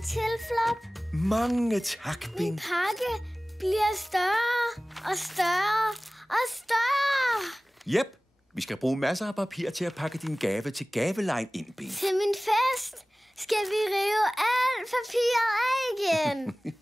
gang til, Flop. Mange tak, Min Bing. pakke bliver større og større og større. Jep, vi skal bruge masser af papir til at pakke din gave til gavelejen ind, Bing. Til min fest skal vi rive alt papiret af igen.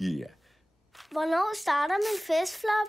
Ja. Hvornår starter min fest, Flop?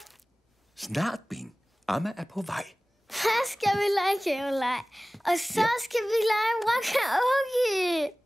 Snart, Bing. Amma er på vej. Her skal vi lege gæveleg. Og så Ja. skal vi lege karaoke. Og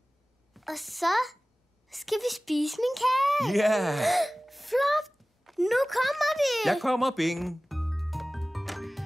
så skal vi spise min kage. Ja, Flop, nu kommer det. jeg kommer, Bing.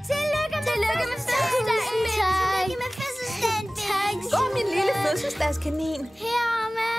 Tillykke med Tillykke med fødselsdagen, Tak. Tillykke med fødselsdagen, Tak. Åh, min lille fødselsdagskanin. Her, Amma.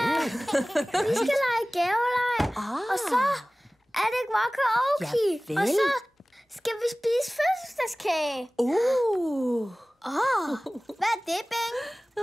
vi skal lege gaveleg. Og så er det karaoke. Javel. Og så skal vi spise fødselsdagskage. Uh. Åh, hvad er det, Bing?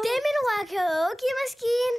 Det er min karaoke-maskine.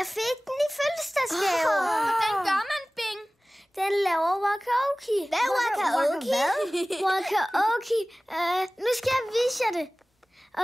Jeg fik den i fødselsdagsgave. Hvordan gør man, Bing? Den laver karaoke. Hvad er karaoke? Hvad? karaoke. Uh, nu skal jeg vise jer det.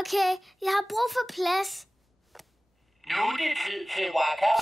Okay, jeg har brug for plads. Nu er det tid til Waka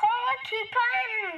Prøv at kigge på hende.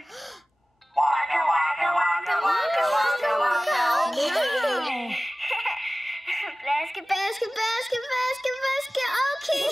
Waka, waka, waka, waka, waka, waka. Baske, baske, baske, baske, baske, okay.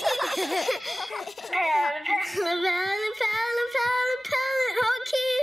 Perle, perle, perle, perle, okay.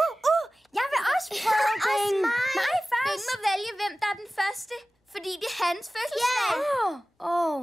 Uh, uh, jeg vil også prøve, Bing. mig. Mig først. Bing må vælge, hvem der er den første, fordi det er hans fødselsdag. Åh. Oh.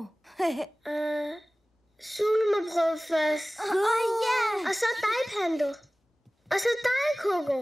Uh, Sule må prøve først. Åh, oh, ja. Og så dig, Pando. Og så dig, Coco.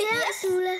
Her, Sule.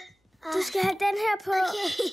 Du skal have den her på. Okay.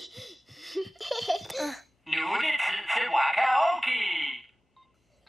Nu er det tid til Waka Okay.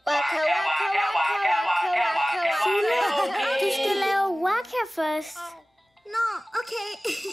Waka, waka, waka, waka, waka, Sule, du skal lave waka først. Nå, okay.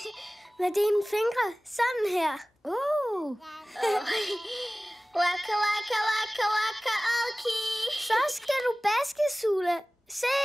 Med dine fingre. Sådan her. Uh. Waka, waka, waka, waka, okay. Så skal du baske, Sule. Se.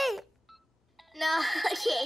Nå, okay.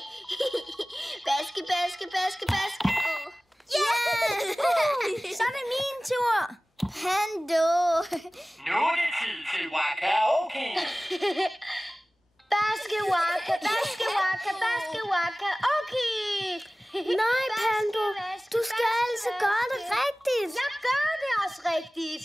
baske, baske, baske, baske. Oh. Yeah! Så er det min tur. Pando. Nu er det tid til Waka Okay. Baske, waka, baske, waka, baske, waka, okay. Nej, Pando. Du skal altså gøre det rigtigt. Jeg gør det også rigtigt.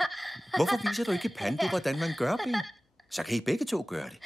Hvorfor viser du ikke Pando, hvordan man gør, Bing? Så kan I begge to gøre det.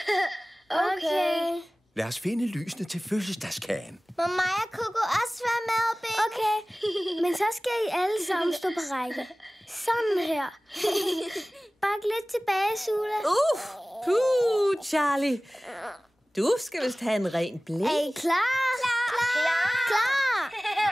Okay. Lad os finde lysene til fødselsdagskagen. Må mig og Coco også være med, Bing? Okay, men så skal I alle sammen stå på række. Sådan her. Bak lidt tilbage, Sula. Uh. Puh, Charlie. Du skal vist have en ren blæk. Er I klar? Klar. Klar. klar.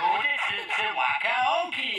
Nu er det tid til Waka Okay.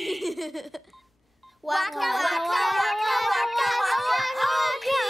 Waka, waka, waka, waka, waka, okay.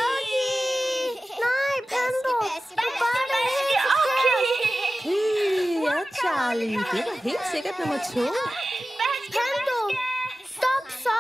Nej, Pando. Du gør det helt forkert. Uh, Charlie. Det var helt sikkert nummer to. Pando, stop så.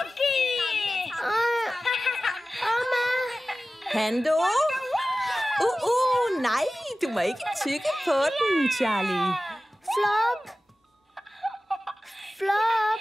Okay. Øh, Amma. Pando? Uh, uh, nej. Du må ikke tykke på den, Charlie. Flop. Flop.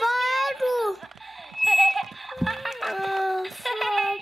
Hvor er du? Øh, Flop.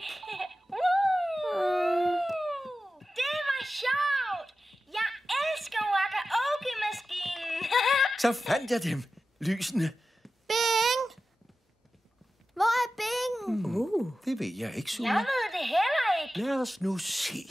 Øh. Så fandt jeg dem. Lysene. Bing. Hvor er Bing? Uh. Det ved jeg ikke, Sule. Jeg ved det heller ikke. Lad os nu se.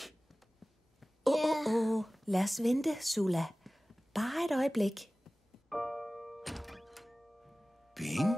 Åh, oh, oh, oh. Lad os vente, Sula. Bare et øjeblik. Bing?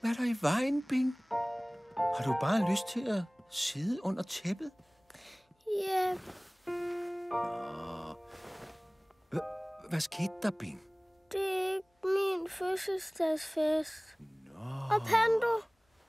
Hvad er der i vejen, Bing? Har du bare lyst til at sidde under tæppet? Ja, Hva- Hvad skete der, Bing? det er ikke min fødselsdagsfest. Og Pando,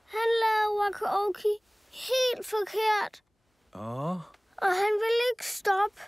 han lavede karaoke helt forkert. Åh, Og han ville ikke stoppe.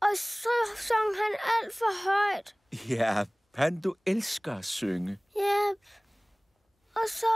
Og så sang han alt for højt. ja, Pando elsker at synge. Yep. Og så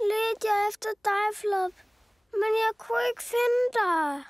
ledte jeg efter dig, Flop. Men jeg kunne ikke finde dig.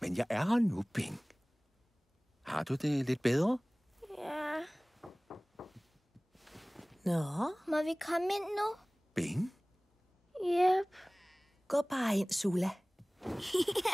Men jeg er her nu, Bing. Har du det lidt bedre? Ja. Nå, Må vi komme ind nu? Bing? Yep. gå bare ind, Sula.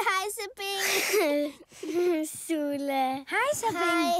Hej, Sabine. Sula. Hej, Sabine. Hej.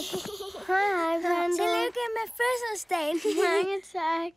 Hej, hej, Panda. Tillykke med fødselsdagen. Mange tak.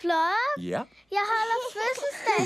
Flot. Ja, Jeg holder fødselsdag.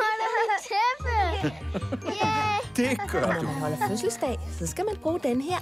Holder mit tæppe. Yeah. det gør Når du. man holder fødselsdag, så skal man bruge den her.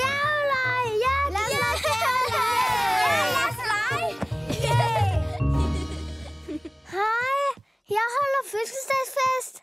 Gavlej. Ja, lad os lege gavlej. Ja, lad os lege. Hej. Jeg holder fødselsdagsfest.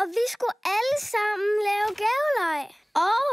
Og vi skulle alle sammen lave gavelej. Og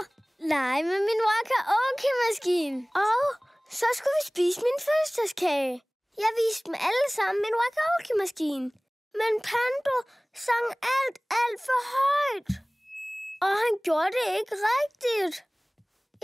lege med min walkie-maskine. Og så skulle vi spise min fødselsdagskage. Jeg viste dem alle sammen min walkie-maskine. Men Pando sang alt, alt for højt. Og han gjorde det ikke rigtigt.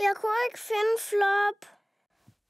Jeg kunne ikke finde Flop.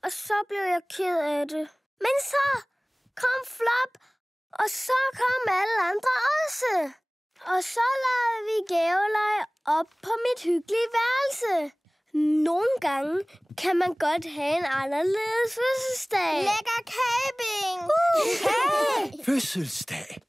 Og så blev jeg ked af det. Men så kom Flop, og så kom alle andre også. Og så lavede vi gaveleg op på mit hyggelige værelse. Nogle gange kan man godt have en anderledes fødselsdag. Lækker kabing! Uh, kage! Fødselsdag.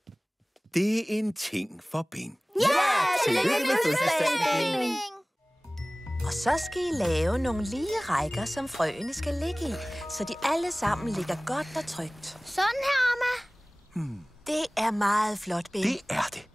Det er en ting for Bing. Ja, tillykke med fødselsdagen, Bing. Og så skal I lave nogle lige rækker, som frøene skal ligge i, så de alle sammen ligger godt og trygt. Sådan her, Amma. Det er meget flot, Bing. Det er det.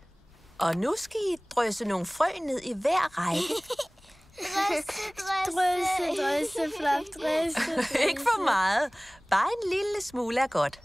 Og nu skal I drøse nogle frø ned i hver række. Drøsse, drøsse, flop, drøsse. Ikke for meget. Bare en lille smule er godt.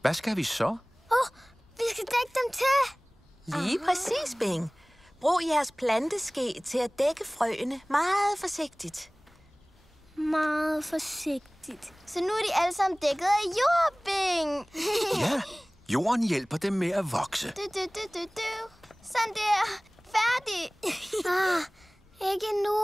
Hvad skal vi så? Åh, oh, vi skal dække dem til. Lige præcis, Bing. Brug jeres planteske til at dække frøene meget forsigtigt. Meget forsigtigt. Så nu er de alle sammen dækket af jordbing. Ja, jorden hjælper dem med at vokse. du, du, du, du, du. Sådan der. Færdig. ah, ikke nu.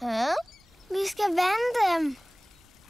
Huh? Vi skal vande dem.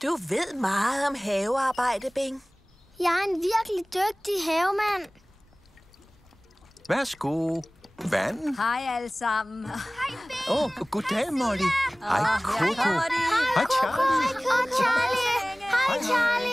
Du ved meget om havearbejde, Bing. Jeg er en virkelig dygtig havemand. Værsgo. Vand. Hej alle sammen. Åh, oh, goddag, Molly. Hej, Coco. Hej, Charlie. Og Charlie. Hej, Charlie.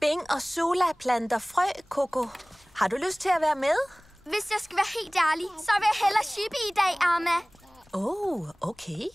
Bing og Sula planter frø, Coco. Har du lyst til at være med? Hvis jeg skal være helt ærlig, så vil jeg hellere shippe i dag, Arma. Oh, okay.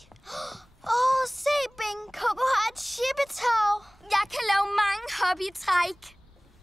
Åh, oh, se, Bing. Coco har et shippetog. Jeg kan lave mange hobbytræk.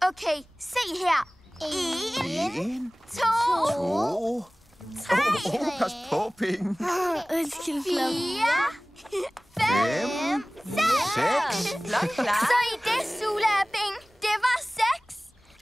Okay, se her. En, En, to, to. tre, Oh, pas på, Bing. Undskyld, Flop. fire, Fem, seks. Klar. Så i det, Sula og Bing, det var seks.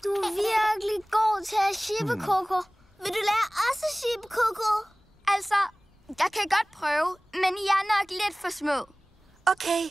Du er virkelig god til at shippe, Coco. Vil du lære os at shippe, Coco? Altså, jeg kan godt prøve, men I er nok lidt for små. Okay,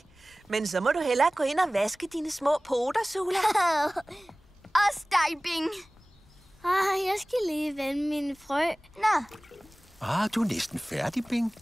men så må du hellere gå ind og vaske dine små poter, Sula. Også dig, Bing. ah, jeg skal lige vende mine frø. Nå, Ah, du er næsten færdig, Bing.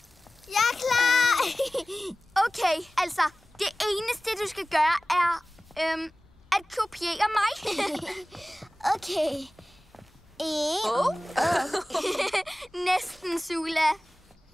Jeg er klar. okay, altså, det eneste, du skal gøre, er øhm, at kopiere mig. okay. En. Oh. Næsten, Sula.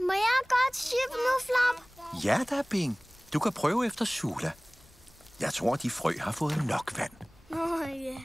Må jeg godt shippe nu, Flop? Ja da, Bing. Du kan prøve efter Sula. Jeg tror, de frø har fået nok vand. Åh, oh, ja.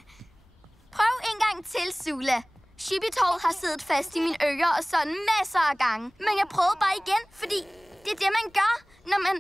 Prøv en gang til, Sula. Shippitåret har siddet fast i mine ører og sådan masser af gange. Men jeg prøvede bare igen, fordi det er det, man gør, når man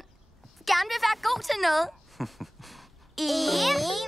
gerne vil være god til noget. En.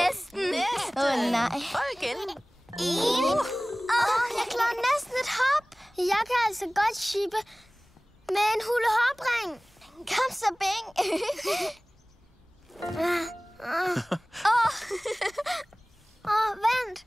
Næsten. Åh, oh, nej. Prøv igen. En. Åh, oh, jeg klarer næsten et hop. Jeg kan altså godt shippe med en hule hopring. Kom så, Bing. Åh, Åh, oh, vent.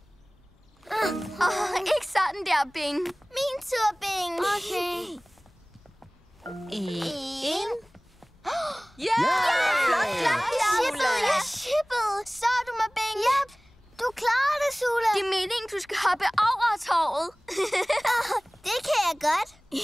oh, ikke sådan der, Bing. Min tur, Bing. Okay. En. Ja! Flot, Jeg shippede, jeg shippede. Så du med, Bing. Yep. Du klarer det, Sula. Det er meningen, du skal hoppe over tåret. Det kan jeg godt.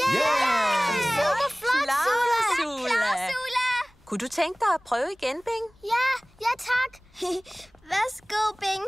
yeah! Yeah! Super flot, Klar, Sula. Sula. Sula! Kunne du tænke dig at prøve igen, Bing? Ja, ja tak. Værsgo, Bing.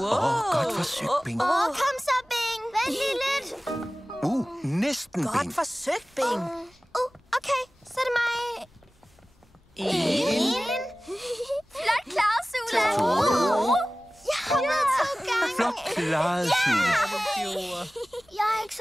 Wow. Åh, godt forsøgt, Bing. Åh, oh, kom så, Bing. Vent lige lidt. Uh, næsten, Godt Bing. forsøgt, Bing. Uh,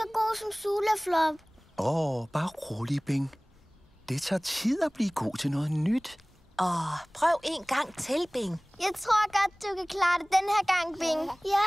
så god som Sulaflop. Åh, oh, bare rolig, Bing. Det tager tid at blive god til noget nyt. Åh, prøv en gang til, Bing. Jeg tror godt, du kan klare det den her gang, Bing. Ja.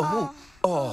Åh, oh, oh.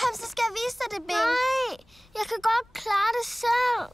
Kom, så skal jeg vise dig det, Bing. Nej, jeg kan godt klare det selv.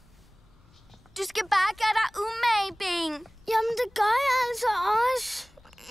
Du skal bare gøre dig umage, Bing. Jamen, det gør jeg altså også.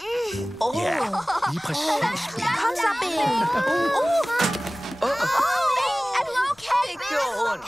Mm. Åh, Ja, lige præcis, kom så, Bing. Bing, gjorde ondt.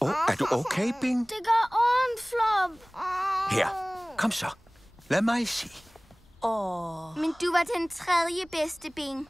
Åh, oh, er du okay, Bing? Det gør ondt, Flop. Her, kom så. Lad mig se. Åh, Men du var den tredje bedste, Bing.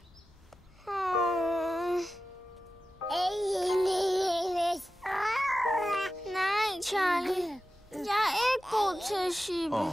Nej, Charlie. Jeg er ikke god til at shippe.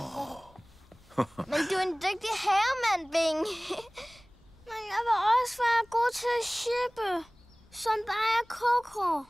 Men du er en dygtig havemand, Bing. Men jeg vil også være god til at shippe. Som dig og Coco.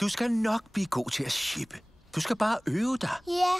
Du skal nok blive god til at shippe. Du skal bare øve dig. Ja.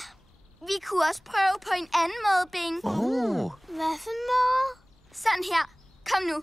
Vi kunne også prøve på en anden måde, Bing. Oh, Hvad for noget? Sådan her. Kom nu.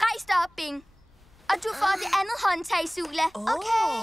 Rejs dig op, Bing. Og du får det andet håndtag, Sula. okay.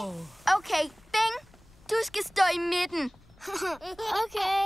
Okay, Bing. Du skal stå i midten. Okay.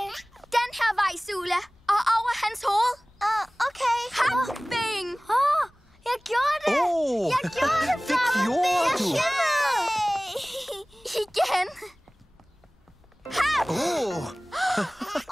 Den her vej, Sula. Og over hans hoved. Uh, okay. Hop, Bing. Åh, jeg gjorde det. oh. Jeg gjorde det, det Flop. gjorde Jeg du. shippede. Igen. Hop. Åh,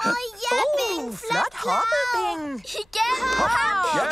Åh, ja, Bing. Uh, flot hoppet, Bing. Igen. Hop. ja!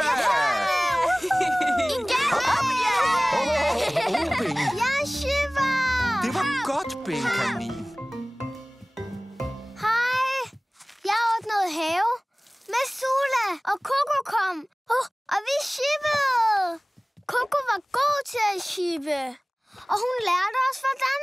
Igen. Hop. Åh, oh, Bing. Jeg shipper. Det var godt, Bing, kanin. Hej. Jeg ordnede have med Sula, og Coco og vi shippede. Coco var god til at shippe. Og hun lærte os, hvordan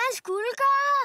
man skulle gøre.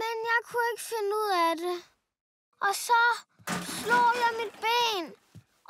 Men jeg kunne ikke finde ud af det. Og så slog jeg mit ben,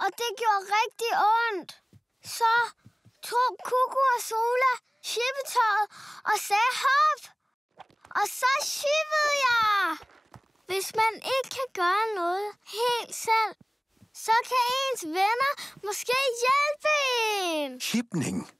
og det gjorde rigtig ondt. Så tog Kuku og Sola shippetøjet og sagde hop. Og så shippede jeg. Hvis man ikke kan gøre noget helt selv, så kan ens venner måske hjælpe en. Shipning.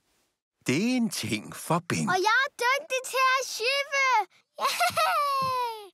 Det er en ting for Bing. Og jeg er dygtig til at shippe. Yay!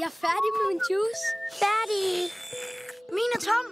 Jeg er færdig med min juice. Færdig. Min er tom.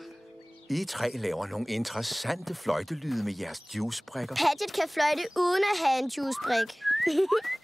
I tre laver nogle interessante fløjtelyde med jeres juicebrikker. Padget kan fløjte uden at have en juicebrik.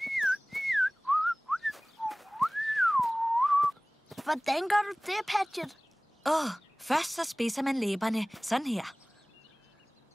Hvordan gør du det, Padget? Åh, først så spidser man læberne sådan her.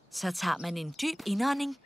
Så tager man en dyb indånding,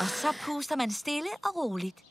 og så puster man stille og roligt.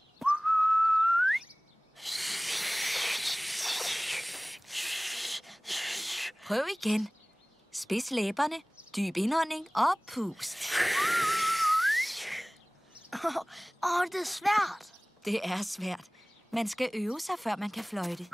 Prøv igen. Spids læberne, dyb indånding og pust. Åh, oh, det er svært. Det er svært. Man skal øve sig, før man kan fløjte.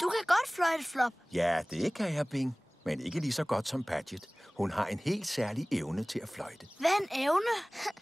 Du kan godt fløjte, Flop. Ja, det kan jeg, Bing. Men ikke lige så godt som Padget. Hun har en helt særlig evne til at fløjte. Hvad en evne?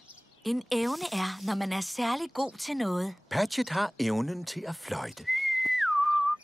En evne er, når man er særlig god til noget. Padget har evnen til at fløjte.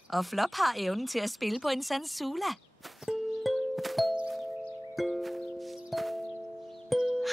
Og Flop har evnen til at spille på en sansula.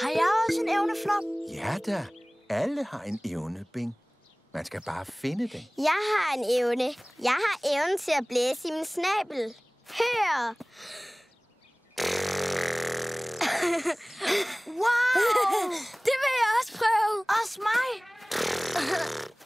Har jeg også en evne, Flop? Ja da, alle har en evne, Bing. Man skal bare finde den. Jeg har en evne. Jeg har evnen til at blæse i min snabel. Hør! Wow! Det vil jeg også prøve. Også mig.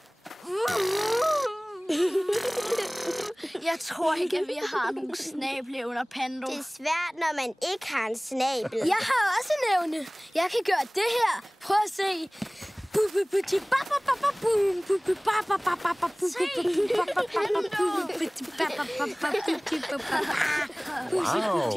Jeg tror ikke, at vi har nogen snableevner, Pando. Det er svært, når man ikke har en snabel. Jeg har også en evne. Jeg kan gøre det her. Prøv at se. Wow.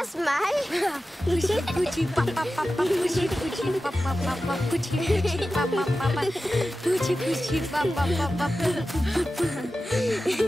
Også mig.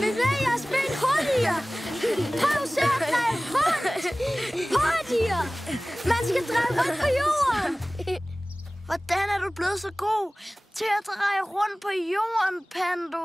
Bevæg jeres ben hurtigere. Prøv så at dreje rundt! Hurtigere! Man skal dreje rundt på jorden! Hvordan er du blevet så god til at dreje rundt på jorden, Pando?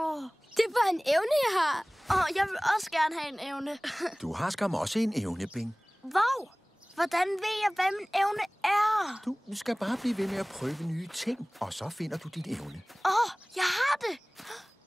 Det er bare en evne, jeg har. Og jeg vil også gerne have en evne. Du har skam også en evne, Bing. Wow! Hvordan ved jeg, hvad min evne er? Du skal bare blive ved med at prøve nye ting, og så finder du din evne. Åh, oh, jeg har det!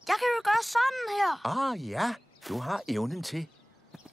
Jeg kan jo gøre sådan her. Ah ja, du har evnen til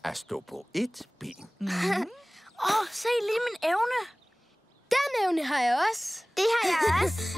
at stå på et ben. Åh, oh, se lige min evne. Den evne har jeg også. Det har jeg også.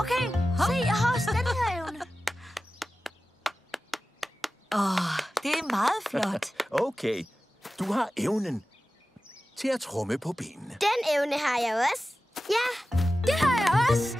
Okay, se, jeg har også den her evne. Åh, oh, det er meget flot. Okay, du har evnen til at trumme på benene. Den evne har jeg også. Ja, Det har jeg også.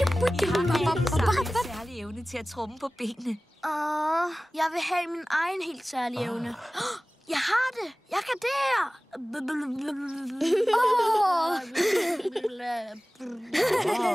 Jeg har en særlig evne til at trumme på benene. Åh, jeg vil have min egen helt særlige evne. Oh, jeg har det. Jeg kan det her.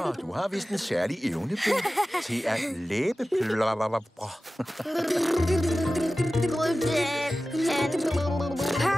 Ah, du har vist en særlig evne, Bing, til at læbe. Åh,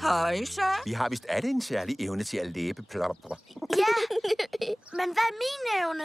Hej så. Vi har vist alle en særlig evne til at læbe. Ja, men hvad er min evne?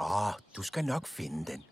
Åh, du skal nok finde den.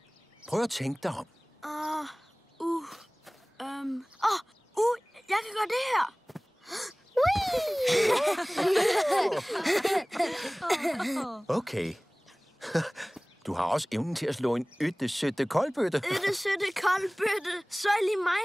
Prøv at tænke dig om. Åh, uh, øhm, åh, uh, jeg kan gøre det her. Okay. Du har også evnen til at slå en ytte, søtte koldbøtte. Øtte, søtte, kold bøtte. Så er lige mig.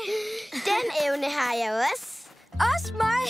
den evne har jeg også. Også mig.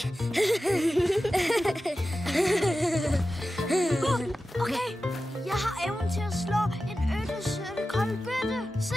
Okay, jeg har evnen til at slå en øtte, søtte, kold bøtte. Se.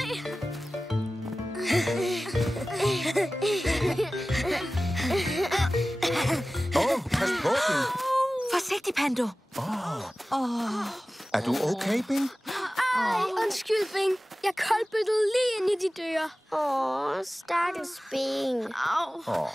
Åh, oh, pas på, Bing. Forsigtig, Pando. Er du okay, Bing? Ej, undskyld, Bing. Jeg koldbøttede lige ind i de døre. Åh, stakkels Bing. Au. Åh,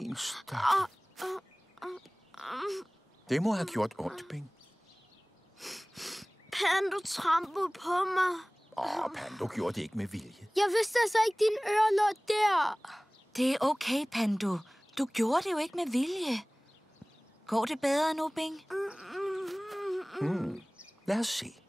din stak. Det må have gjort ondt, Bing. Pando trampede på mig. Åh, Pando gjorde det ikke med vilje. Jeg vidste altså ikke, dine ører lå der. Det er okay, Pando. Du gjorde det jo ikke med vilje. Går det bedre nu, Bing? Lad os se.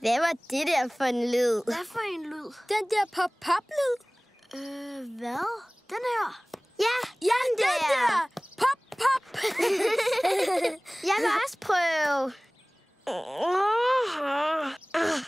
Hvad var det der for en lyd? Hvad for en lyd? Den der pop-pop-lyd. Øh, hvad? Den her. Ja, Ja, den der. Pop, pop. jeg vil også prøve.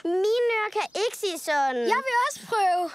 Mine ører kan ikke sige sådan. Jeg vil også prøve.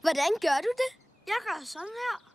Hvordan gør du det? Jeg gør sådan her.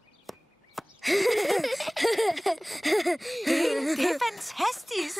Det er fantastisk.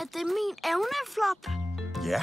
Er det min evneflop? Ja,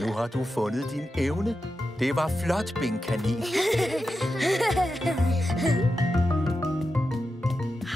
nu har du fundet din evne. Det var flot, Bing Kanin.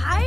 Hej.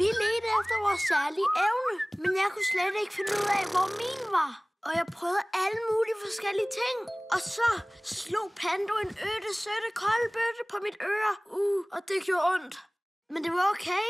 Vi ledte efter vores særlige evne, men jeg kunne slet ikke finde ud af, hvor min var. Og jeg prøvede alle mulige forskellige ting. Og så slog Pando en øtte, søtte, kold bøtte på mit øre. Uh, og det gjorde ondt. Men det var okay,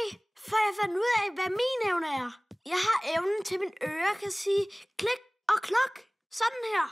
for jeg fandt ud af, hvad min evne er. Jeg har evnen til, at min øre kan sige klik og klok. Sådan her.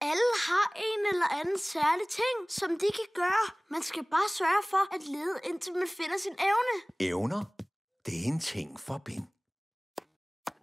Alle har en eller anden særlig ting, som de kan gøre. Man skal bare sørge for at lede, indtil man finder sin evne. Evner, det er en ting for Bing.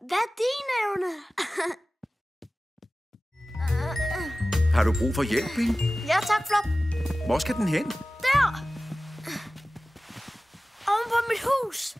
Hvad er din evne? Har du brug for hjælp, Bing? Ja, tak, Flop. Hvor skal den hen? Der! Oven på mit hus.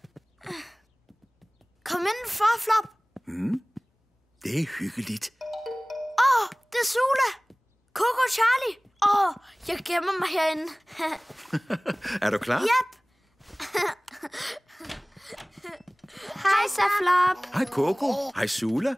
Kom indenfor, Flop. Det er hyggeligt. Åh, oh, det er Sula. Coco Charlie. Åh, oh, jeg gemmer mig herinde. Er du klar? Yep. Hej, så Flop. Hej Coco. Hej Sula.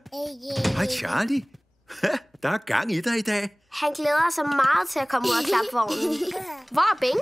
Hej Charlie. Der er gang i dig i dag. Han glæder sig meget til at komme ud af klapvognen. Hvor er Bing?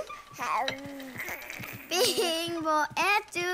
Bing, hvor er du?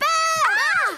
Bing!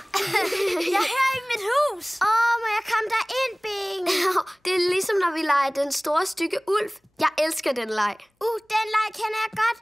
Jeg er her i mit hus. Åh, oh, må jeg komme der ind, Bing? Det er ligesom, når vi leger den store stykke ulv. Jeg elsker den leg. Uh, den leg kender jeg godt.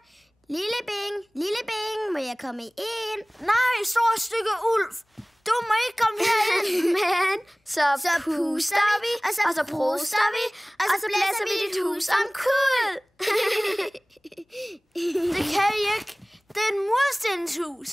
Lille Bing, lille Bing, må jeg komme ind? Nej, stor stykke ulv. Du må ikke komme herind. Men så, Så puster vi, og så, og så proster vi, og så blæser vi dit hus om kul. Det kan I ikke. Det er et murstenshus.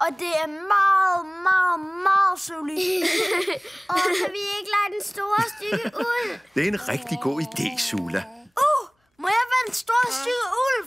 Og det er meget, meget, meget solidt. Og kan vi ikke lege den store stykke ulv? Det er en rigtig god idé, Sula. Uh, må jeg være en stor stykke ulv?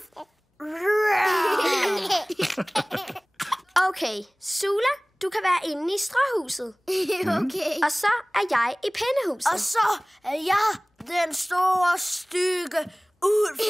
Okay, Sula, du kan være inde i stråhuset. okay. Og så er jeg i pindehuset. Og så er jeg den store stykke ulv.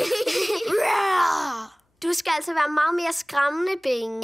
Du skal altså være meget mere skræmmende, Bing.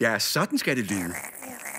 Ja, sådan skal det lyde.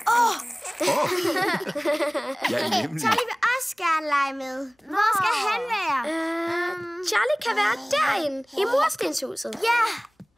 Åh! Oh. Ja, nemlig. Charlie vil også gerne lege med. Hvor skal han være? Uh, Charlie kan være derinde, i murstenshuset. Ja.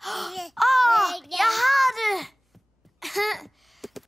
Åh, oh, jeg har det.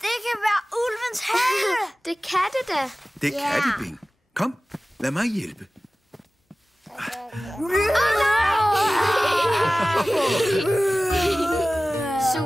Det kan være ulvens have. Det kan det da. Det kan det, Bing. Kom, lad mig hjælpe.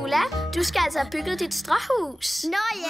Sula, du skal altså have bygget dit stråhus. Nå ja.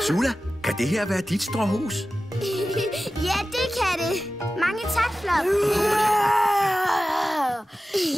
Sula, kan det her være dit stråhus? ja, det kan det. Mange tak, Flop.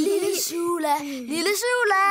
Lille Sula, lille Sula,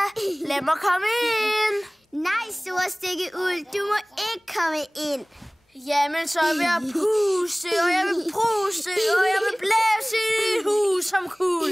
lad mig komme ind. Nej, store stikke uld. Du må ikke komme ind. Jamen, så vil jeg puste, og jeg vil puste, og jeg vil blæse i dit hus som kul.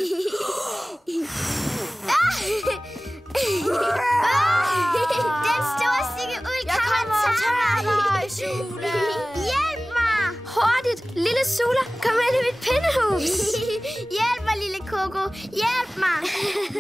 Den store stikke uld Jeg tager dig, mig. Sula. Hjælp mig. Hurtigt, lille Sula, kom ind i mit pindehus. Hjælp mig, lille Coco. Hjælp mig.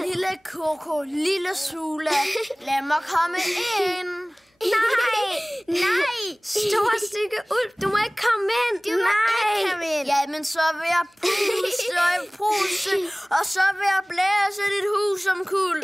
Lille Coco, lille Sula, lad mig komme ind. Nej. Nej. Store stykke ulv, du må ikke komme ind. Du må Nej. ikke komme ind. Jamen, så vil jeg puste, og jeg vil puste, og så vil jeg blæse dit hus som kul.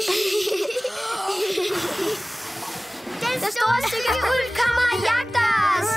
Den Den store stykke ulv kommer og jagter os.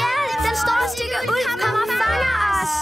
Ja, den store stykke ulv kommer og fanger os.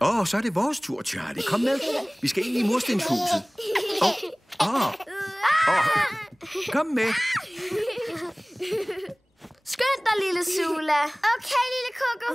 Åh, oh, så er det vores tur, Charlie. Kom med. Vi skal ind i murstenshuset. Åh, oh. oh. oh. Kom med. Skynd dig, lille Sula. Okay, lille Coco.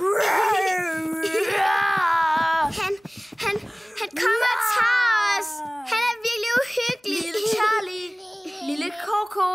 Han, han, han kommer og tager os. Han er virkelig uhyggelig. Lille Charlie, lille Coco,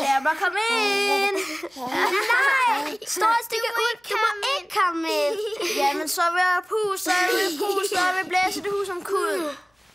lad mig komme ind. Nej, store stykke ulv, du må ikke komme ind. Jamen, så vil jeg puste, jeg vil puste, og jeg vil blæse dit hus som kul.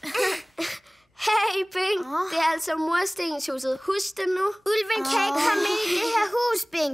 Hey, Bing. Det er altså murstenshuset. Husk det nu. Ulven kan ikke komme ind i det her hus, Bing.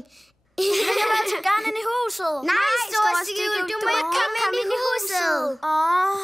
Men jeg vil altså gerne ind i huset. Nej, store stikke ulv, du må ikke komme ind i huset. Åh,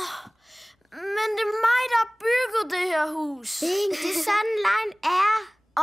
men det er mig, der har bygget det her hus. Bing, det er sådan, lejen er.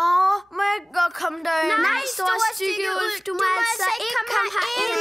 Åh, må jeg ikke godt komme derind? Nej, store stykke ulv, du må altså ikke komme herind.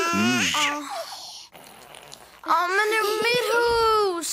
Åh, men det er mit hus.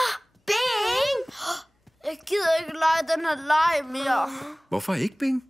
Bing! Jeg gider ikke lege den her leg mere. Hvorfor ikke, Bing?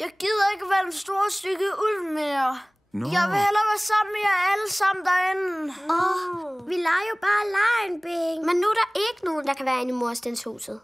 Jeg gider ikke være den store stykke ulv mere. Nå. Jeg vil hellere være sammen med jer alle sammen derinde. Åh, vi leger jo bare lejen, Bing. Men nu er der ikke nogen, der kan være inde i murstenshuset.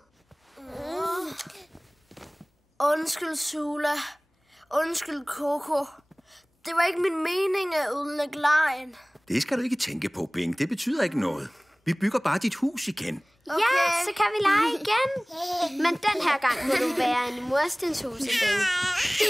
Undskyld, Sula. Undskyld, Coco. Det var ikke min mening at ødelægge lejen. Det skal du ikke tænke på, Bing. Det betyder ikke noget. Vi bygger bare dit hus igen. Okay. Ja, så kan vi lege igen. Men den her gang må du være inde i murstenshuset, Bing.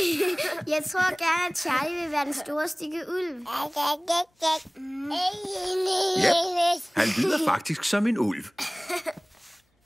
Jeg tror gerne, at Charlie vil være den store stikke ulv. Ja, han lyder faktisk som en ulv.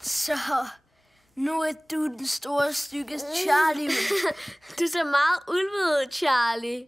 Så nu er du den store stykke Charlie. Du ser meget ulvet ud, Charlie.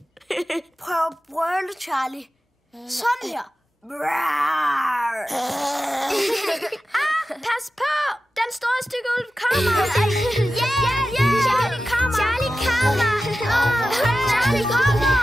Prøv at brøle, Charlie. Sådan her. Ah, pas på! Den store stykke ulv kommer! Ja, ja, ja! Charlie kommer! Charlie kommer! Åh, Charlie kommer!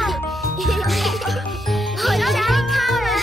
Charlie kommer!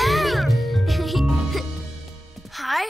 Hej,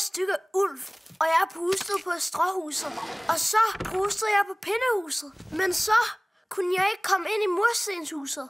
stykke ulv, og jeg pustede på stråhuset. Og så pustede jeg på pindehuset. Men så kunne jeg ikke komme ind i murstenshuset,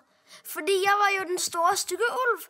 fordi jeg var jo den store stykke ulv.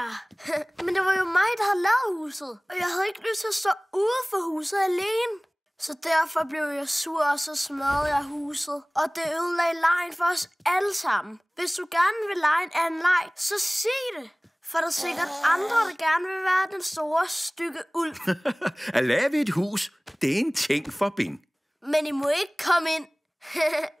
Men det var jo mig, der havde lavet huset, og jeg havde ikke lyst til at stå ude for huset alene. Så derfor blev jeg sur, og så smadrede jeg huset. Og det ødelagde lejen for os alle sammen. Hvis du gerne vil lege en anden leg, så sig det. For der er sikkert andre, der gerne vil være den store stykke ulv. At lave et hus, det er en ting for Bing. Men I må ikke komme ind.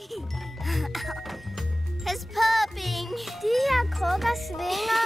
Pas på, Bing. De her krukker svinger.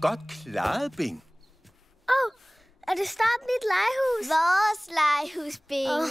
Godt klaret, Bing. Åh, oh, er det snart mit legehus? Vores legehus, Bing. Oh.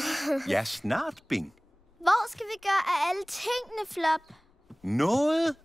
Ja, snart, Bing. Hvor skal vi gøre af alle tingene, Flop? Noget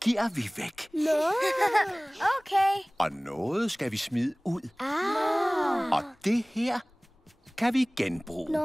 giver vi væk, Nå. okay. og noget skal vi smide ud. Ah. Og det her kan vi genbruge. Nå,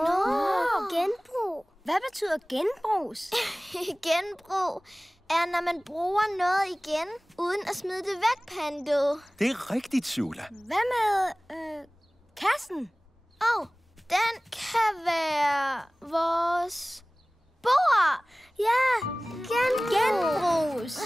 genbrug. Hvad betyder genbrugs? genbrug er, når man bruger noget igen, uden at smide det væk, Pando. Det er rigtigt, Sula. Hvad med øh, kassen? Åh, oh, den kan være vores bord. Ja, genbrug. genbrugs.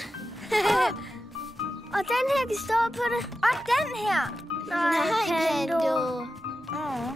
og den her kan stå på det. Og den her. Nej, Nej Pando. Oh.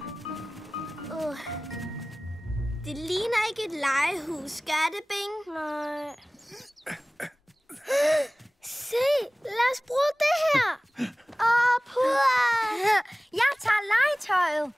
Uh. Det ligner ikke et legehus, gør det, Bing? Nej. Se, lad os bruge det her. Åh, puder. Jeg tager legetøjet.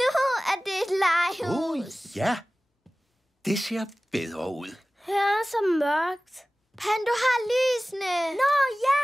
nu er det et legehus. Oh, ja. Det ser bedre ud. Her er så mørkt. Pan, du har lysene. Nå, ja!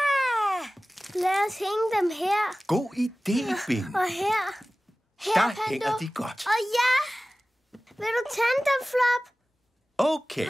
Lad os hænge dem her. God idé, Bing. Og her. Her, Der Pando. hænger de godt. Og ja! Vil du tænde dem, Flop? Okay.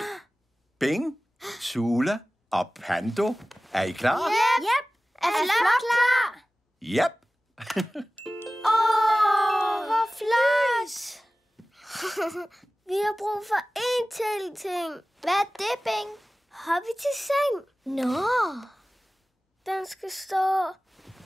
Bing, Sula og Pando. Er I klar? Yep. yep. Er, er Flop klar? Yep. Åh, oh, hvor flot! Vi har brug for én til ting. Hvad er det, Bing? Hobby til seng. Nå. Den skal stå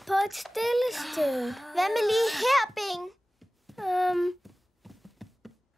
på et stille sted. Hvad med lige her, Bing? Um.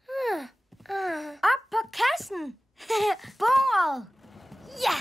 Uh, uh. Op på kassen. Bordet. Ja.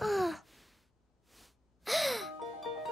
uh.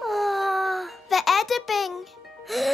Åh, Hvad er det, Bing?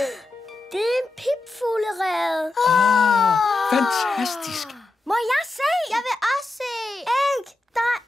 Det er en pipfuglerede. Åh, fantastisk. Må jeg se? Jeg vil også se. Æg. Der er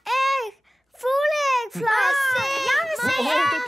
Flot. Jeg vil se.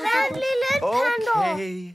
Vent lige lidt, Pando. Okay.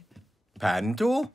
Pando,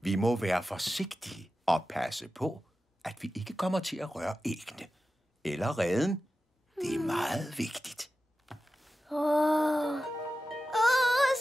vi må være forsigtige og passe på, at vi ikke kommer til at røre æggene. Eller redden. Det er meget vigtigt. Åh, oh,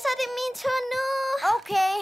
så er det min tur nu. Okay.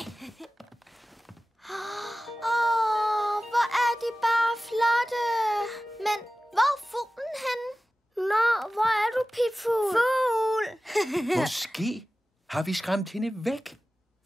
Nå, hvor er du, pipfugl? Fugl! Måske har vi skræmt hende væk.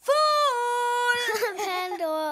Fugl! Pandor.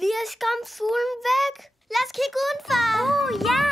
Vi har skræmt fuglen væk. Lad os kigge udenfor. Oh, ja.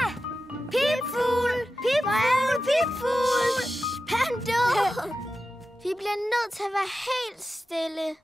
Pipfugl! Pipfugl! Pipfugl! Pandor! Vi bliver nødt til at være helt stille.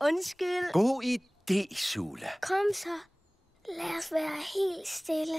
Undskyld. God idé, Sula. Kom så. Lad os være helt stille.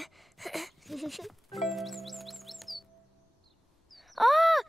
Åh, oh,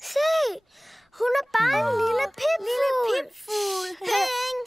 se! Hun er bare en lille pipfugl. Lille pipfugl. Ping!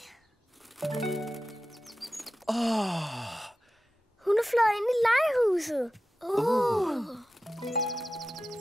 Åh, Hun er fløjet ind i legehuset. Uh.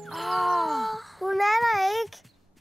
Oh. Hun er der ikke.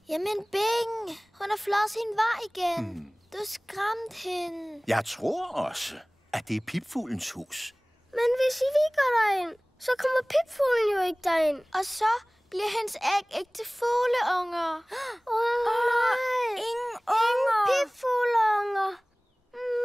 Jamen, Bing, hun har flået sin vej igen. Hmm. Du skræmte hende. jeg tror også, at det er pipfuglens hus. Men hvis I ikke går derind, så kommer pipfuglen jo ikke derind. Og så bliver hendes æg ikke til fugleunger. Åh, oh, nej. Ingen unger. Ingen pipfugleunger.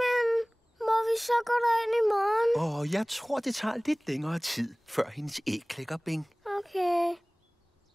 Men må vi så gå derind i morgen? Og jeg tror, det tager lidt længere tid, før hendes æg klækker, Bing. Okay.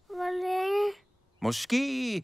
Hvor længe? Måske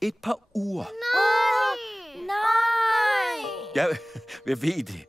et par uger. Nej! Nej! Jeg, jeg ved det.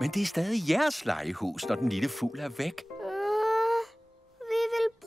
Men det er stadig jeres legehus, når den lille fugl er væk. Mm.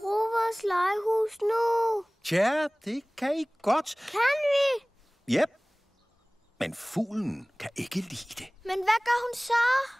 vores legehus nu? Tja, det kan I godt. Kan vi? Yep. Men fuglen kan ikke lide det. Men hvad gør hun så?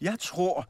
Jeg tror,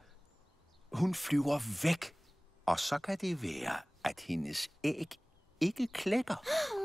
hun flyver væk. Og så kan det være, at hendes æg ikke klækker.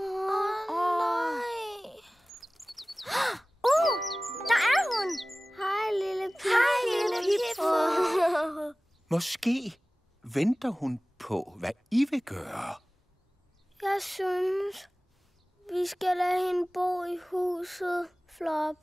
Pip. Måske venter hun på, hvad I vil gøre. Jeg synes, vi skal lade hende bo i huset, Flop.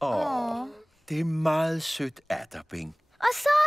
Åh, det er meget sødt af dig, Bing. Og så,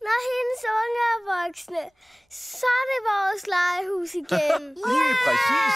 når hendes unge er voksne, så er det vores legehus igen. Lige præcis.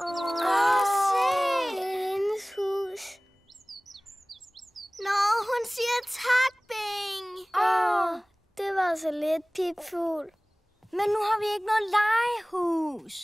Åh, oh, se. Det er hendes hus. Nå, hun siger tak, Bing. Åh, oh, det var så lidt pipfugl. Men nu har vi ikke noget legehus.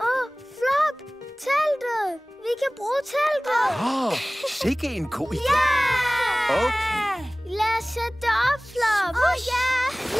Åh, oh, Flop, teltet. Vi kan bruge teltet. Åh, oh, sikke en god idé. Ja! Okay. Lad os sætte det op, Flop. Åh, oh, ja.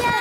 Ja.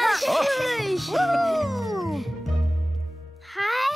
Hej.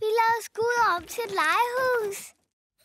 Vi lavede skud op til et legehus.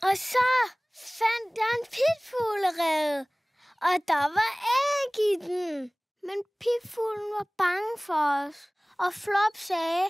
Og så fandt jeg en pitfuglerede. Og der var æg i den. Men pitfuglen var bange for os. Og Flop sagde,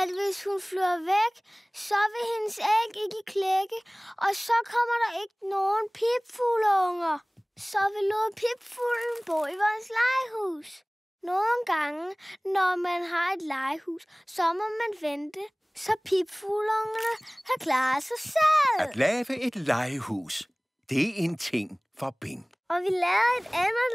at hvis hun flyver væk, så vil hendes æg ikke klække. Og så kommer der ikke nogen pipfugleunger. Så vi lod pipfuglen bo i vores legehus. Nogle gange, når man har et legehus, så må man vente, så pipfuglungerne kan klare sig selv. At lave et legehus, det er en ting for Bing. Og vi lavede et andet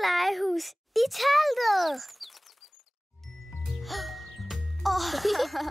legehus i teltet.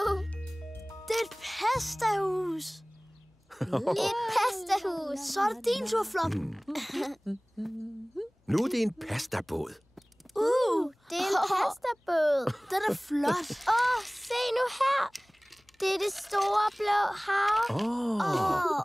Det er et pastahus. Et pastahus. Så er det din tur, Flop. Nu er det en pastabåd. Det er en pastabåd. Den er flot. Åh, oh, se nu her. Det er det store blå hav. Åh, oh.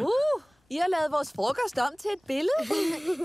Uh, I har lavet vores frokost om til et billede.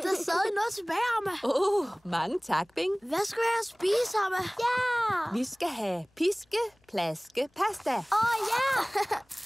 Der er stadig noget tilbage, Amma. Uh, mange tak, Bing. Hvad skal jeg spise, Amma? Ja. Vi skal have piske, plaske, pasta. Åh, oh, ja.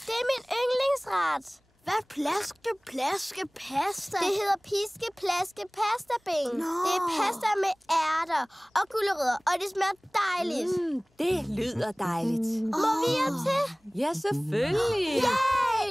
Det er min yndlingsret. Hvad plaske, plaske, pasta? Det hedder piske, plaske, pasta, Bing. Nå. Det er pasta med ærter og gulerødder, og det smager dejligt. Mm. Mm, det lyder dejligt. Må vi hjælpe til? Ja, selvfølgelig.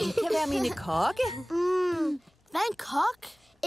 I kan være mine kokke. Mm. Hvad er en kok?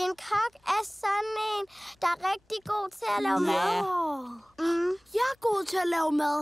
En kok er sådan en, der er rigtig god til at lave mad. Åh, Mm. jeg er god til at lave mad.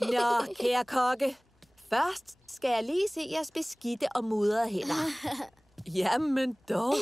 Nå, kære kokke. Først skal jeg lige se jeres beskidte og mudrede hænder. Jamen dog.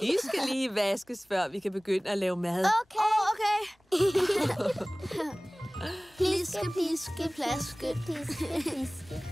De skal lige vaskes, før vi kan begynde at lave mad. Okay. Oh, okay. Piske, piske, plaske. Piske, piske.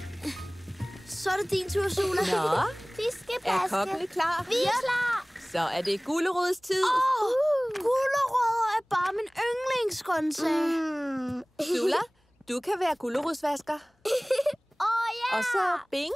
Så er det din tur, Sula. Nå, Piske, er plaske. kokkene klar? Vi er klar. Så er det gulerodstid. Åh, gulerødder er bare min yndlingsgrøntsag. Mm. Sula, du kan være gulerodsvasker. Oh, ja. Og så Bing,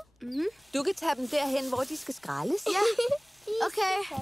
du kan tage dem derhen, hvor de skal skraldes. Ja, okay.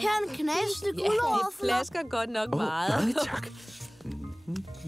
Her er en knasende Ja, gulerod, de flasker godt nok oh, meget. mange tak.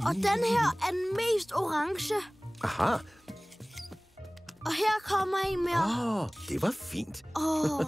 og den her er den mest orange. Aha, Og her kommer en mere. åh, oh, det var fint. Åh,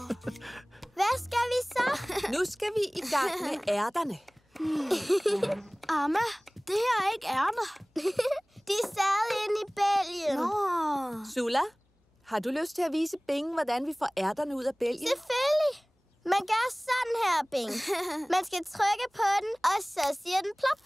Hvad skal vi så? Nu skal vi i gang med ærterne. Amma, det her er ikke ærner. har du lyst til at vise Bing, hvordan vi får ærterne ud af bælgen? Selvfølgelig. Man gør sådan her, Bing. Man skal trykke på den, og så siger den plop.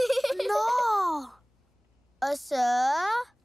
Nå. Og så...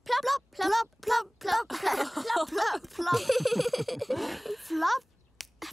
Plop, plop, plop, plop, plop, plop, plop, plop, plop. Flop.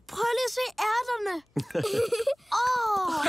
Prøv lige at se ærterne. Åh,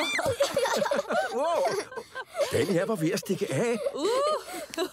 Wow. Den her var ved at stikke af. Plop.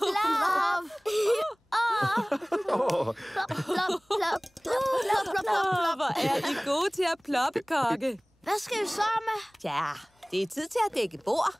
Oh, Plop, plop, plop, plop, plop, plop, plop. Åh, hvor er I gode til at ploppe, kokke. hvad skal vi så med? Ja, det er tid til at dække bord.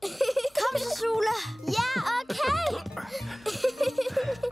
Kom så, Sula. Ja, okay.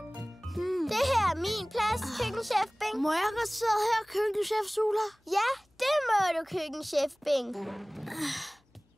Det her er min plads, køkkenchef Bing. Må jeg godt sidde her, køkkenchef Sula? Ja, det må du, køkkenchef Bing.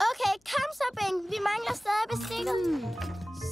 Okay, kom så, Bing. Vi mangler stadig bestikket.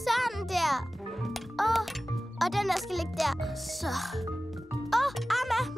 Sådan der. Åh, og den der skal ligge der. Så.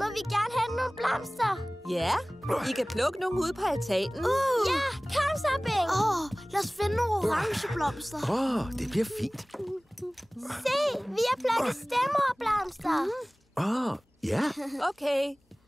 Må vi gerne have nogle blomster? Ja, I kan plukke nogle ude på altanen. Uh. Ja, kom så, Bing. Åh, oh, lad os finde nogle orange blomster. Åh, oh, det bliver fint. Se, vi har plukket stemmerblomster. Åh, oh, ja. Okay,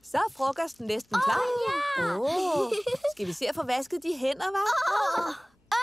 så er frokosten næsten klar. ja. Oh, skal vi se at få vasket de hænder, hva'?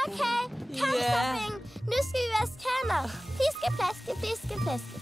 Okay, kom så, Ja. Bing. Nu skal vi vaske hænder. Piske, plaske, piske, plaske.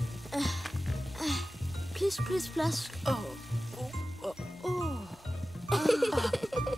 Plis, plis, plask. Åh.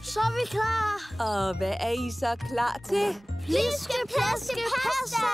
Så er vi klar. Og hvad er I så klar til? Piske, plaske, pasta.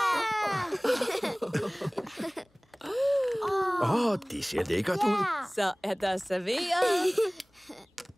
Åh, oh, det ser lækkert ud. Ja. Så er der serveret.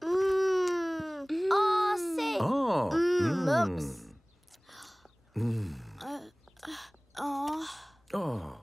Mm. Åh, se. Åh, oh, Mums. Åh, oh.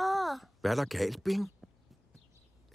Åh, Hvad er der galt, Bing?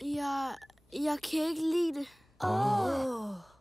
jeg, jeg kan ikke lide det.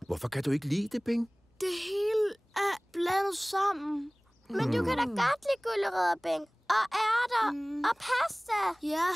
Hvorfor kan du ikke lide det, Bing? Det hele er blandet sammen. men du kan da godt lide gulerødder, Bing. Og ærter. Og pasta. Ja,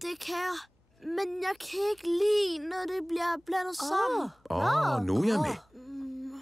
det kan jeg. Men jeg kan ikke lide, når det bliver blandet sammen. Åh, oh, nu er jeg med.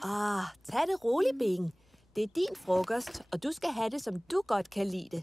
Ah, tag det roligt, Bing. Det er din frokost, og du skal have det, som du godt kan lide det.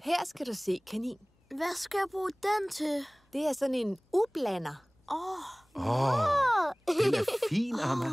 Her skal du se, kanin. Hvad skal jeg bruge den til? Det er sådan en ublander. Åh, Åh, oh, den er fin, Amma.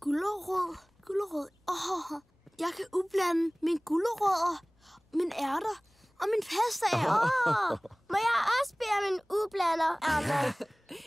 gulerod. Gulerod. Åh, jeg kan ublande min gulerødder, min ærter og min pasta. Åh, må jeg også bede om en ublander, Amma?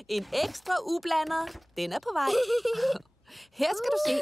En ekstra ublander. Den er på vej. Her skal du se.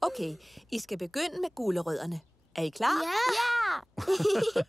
Okay, I skal begynde med gulerødderne. Er I klar? Ja, Ja.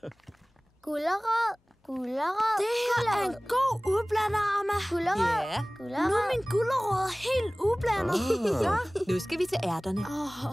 Gulerød, gulerød, det her er en god udblander, Amma. gulerød, Ja. Nu gulerød. er min gulerod helt ublandet. Oh. Nu skal vi til ærterne. Åh,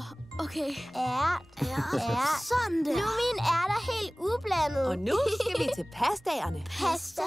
okay. Ært, ært. Sådan Nu der. er mine ærter helt ublandet. Og nu skal vi til pastaerne. Pasta.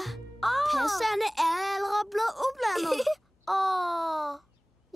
Åh, Pastaerne er allerede blevet ublandet. Åh,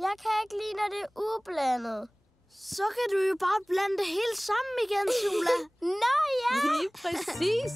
jeg kan ikke lide, når det er ublandet. Så kan du jo bare blande det hele sammen igen, Sula. Nå ja. Lige præcis.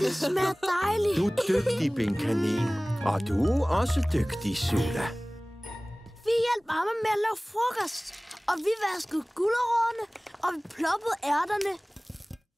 Det smager dejligt. Du er dygtig, Bing Kanin. Og du er også dygtig, Sula. Vi hjalp mamma med at lave frokost. Og vi vaskede gulerødderne, og vi ploppede ærterne.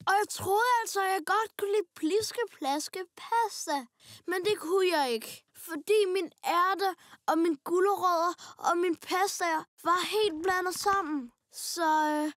Og jeg troede altså, at jeg godt kunne lide pliske, plaske, pasta. Men det kunne jeg ikke. Fordi min ærter og min gulerødder og min pasta var helt blandet sammen. Så øh,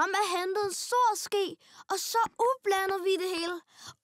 Amma hentede en stor ske, og så ublandede vi det hele.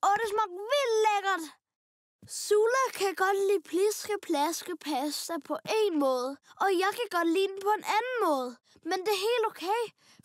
Og det smagte vildt lækkert. Sula kan godt lide pliske, plaske, pasta på en måde, og jeg kan godt lide den på en anden måde. Men det er helt okay,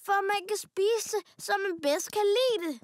for man kan spise det, som man bedst kan lide det.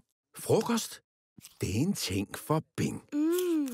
Frokost, det er en ting for Bing. Mm.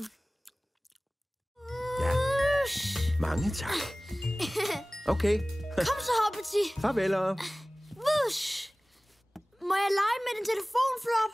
Ja, mange tak. Okay, Kom så, Hoppity. farveler. Wush. Må jeg lege med din telefon, Flop?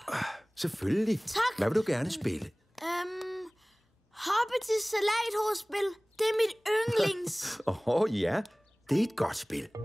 Selvfølgelig. Tak. Hvad vil du gerne spille? Øhm, Hoppity salathovedspil. Det er mit yndlings. Åh oh, ja, det er et godt spil.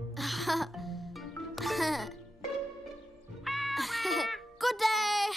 Goddag.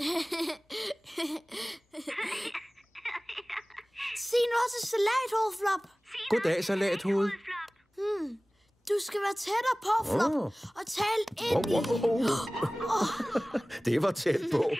Sig noget til salathoved, Flop. Goddag, salathoved. Du skal være tættere på, Flop, Åh. og tale Oh, ind i. oh, oh. Det var tæt på.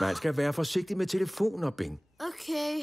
Man skal være forsigtig med telefoner, Bing. Okay,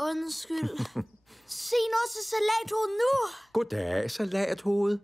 undskyld. Sig noget til salathoved nu. Goddag, salathoved.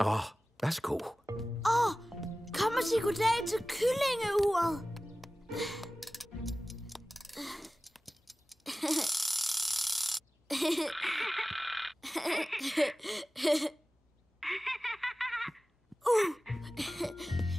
Åh, oh, værsgo. Åh, oh, kom og sig goddag til kyllingeuret. Uh,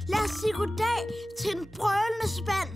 lad os sige goddag til en brølende spand.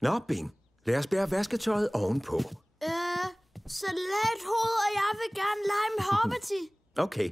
Nå, Bing. Lad os bære vasketøjet ovenpå. Øh, salathoved, og jeg vil gerne lege med Hoppity. Okay,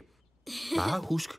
Bare husk,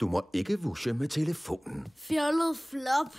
du må ikke vusche med telefonen. Fjollet flop.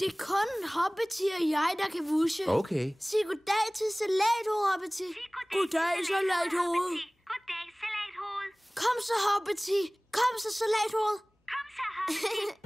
Det er kun Hoppeti og jeg, der kan vusche. Okay. Sig goddag til salathoved, Hoppeti. Goddag, salathoved. Goddag, salathoved. Kom så, Hoppeti. Kom så, salathoved. Kom så, Hoppeti.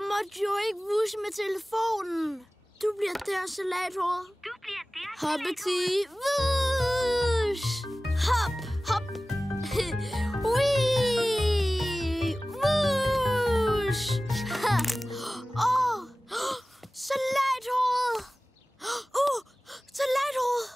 jeg måtte jo ikke vusche med telefonen. Du bliver der, salathoved. Du bliver der, Hoppeti. Whoosh! Hop, hop. Wee! Whoosh! Ha! Åh! Salathoved! Uh! Salathoved!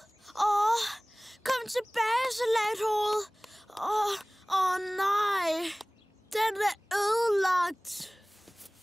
Åh! Kom tilbage, salathoved! Åh, åh nej! Den er ødelagt!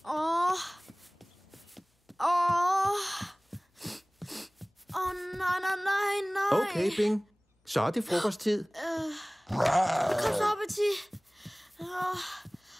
Åh! Åh! Åh, nej, nej, nej, nej. Okay, Bing. Så er det frokosttid. Kom så, Betty. Åh,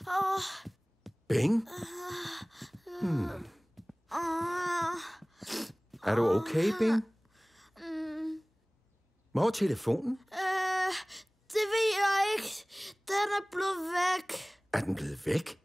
åh, Bing, åh. er du okay, Bing? Hvor er telefonen? Øh, det ved jeg ikke. Den er blevet væk. Er den blevet væk?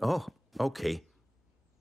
Åh, oh, okay.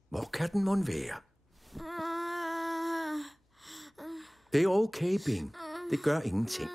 Hvor kan den mon være? Det er okay, Bing. Det gør ingenting.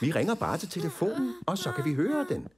Vi ringer bare til telefonen, og så kan vi høre den.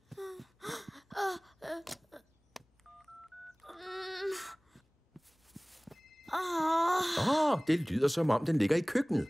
Åh, oh, det lyder som om, den ligger i køkkenet.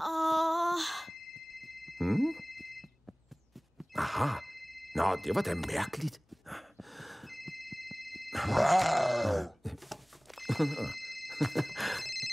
åh. Aha. Nå, det var da mærkeligt.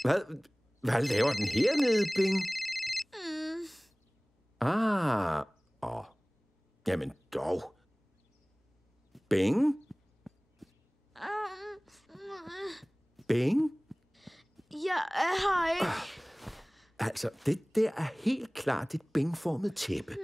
Hvad, hvad laver den hernede, Bing? Ah, åh. Jamen dog. Bing? Bing? Jeg er her ikke. Altså, det der er helt klart et bingformet tæppe.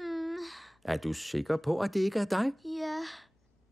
Er du sikker på, at det ikke er dig? Ja.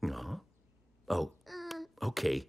Nå. Oh. Okay.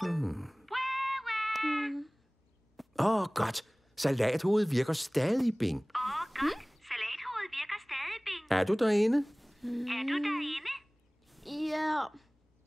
Hmm. Åh, oh, godt. Salathovedet virker stadig, Bing. Åh, godt. Salathovedet virker stadig, Bing. Er du derinde? Er du derinde? Ja.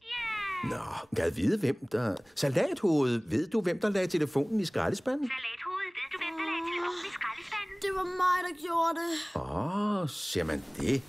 Ja. Nå, gad vide, hvem der... Salathovedet, ved du, hvem der lagde telefonen i skraldespanden? Salathovedet, ved du, hvem der lagde telefonen i skraldespanden? Det var mig, der gjorde det. Åh, oh, ser man det?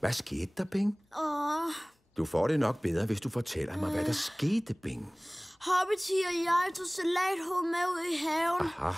Hvad skete der, Bing? Åh. Du får det nok bedre, hvis du fortæller mig, hvad der skete, Bing. Hobbity og jeg tog salathoved med ud i haven. Aha.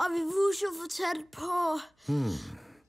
Og vi vusede for tæt på. Hmm.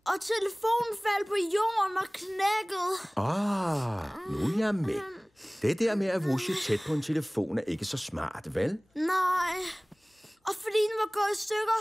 Og telefonen faldt på jorden og knækkede. Ah, nu er jeg med. Det der med at wushe tæt på en telefon er ikke så smart, vel? Nej. Og fordi den var gået i stykker,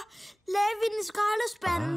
lagde vi den i skraldespanden.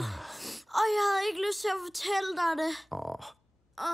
Og jeg havde ikke lyst til at fortælle dig det. Åh,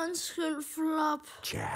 Undskyld, Flop. tja.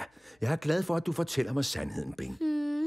Jeg er glad for, at du fortæller mig sandheden, Bing.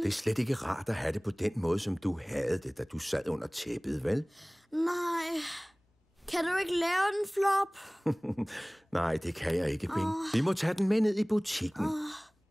Det er slet ikke rart at have det på den måde, som du havde det, da du sad under tæppet, vel? Nej. Kan du ikke lave den, Flop? Nej, det kan jeg ikke, Bing. Vi må tage den med ned i butikken.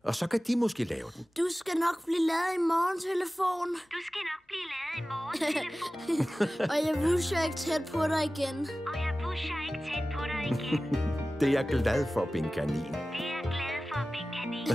Og så kan de måske lave den. Du skal nok blive lavet i morgen, telefon. Du skal nok blive lavet i morgen, telefon. Og jeg vusser ikke tæt på dig igen. Og jeg pusher ikke tæt på dig igen. Det er jeg glad for, Bing Kanin. Det er jeg glad for, Bing Kanin.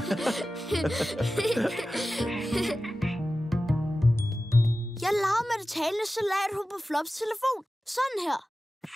Jeg lavede med det talende salathoved på Flops telefon. Sådan her.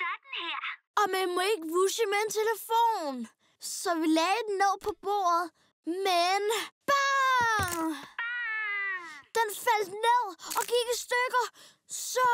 Sådan her. Og man må ikke vusche med en telefon. Så vi lagde den ned på bordet. Men bang! Den faldt ned og gik i stykker. Så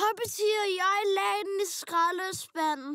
Hoppity og jeg lagde den i skraldespanden.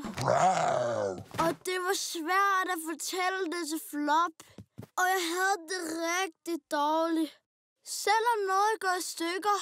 Og det var svært at fortælle det til Flop. Og jeg havde det rigtig dårligt. Selvom noget går i stykker,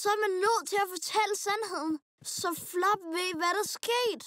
så er man nødt til at fortælle sandheden. Så Flop ved, hvad der skete.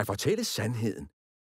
At fortælle sandheden,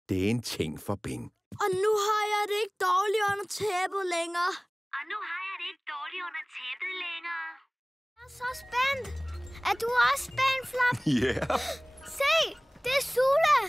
det er en ting for Bing. Og nu har jeg det ikke dårligt under tæppet længere. Og nu har jeg det ikke dårligt under tæppet længere. Er så spændt. Er du også spændt, Flop? Ja. Yeah. Se, det er Sula.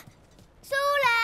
Sula!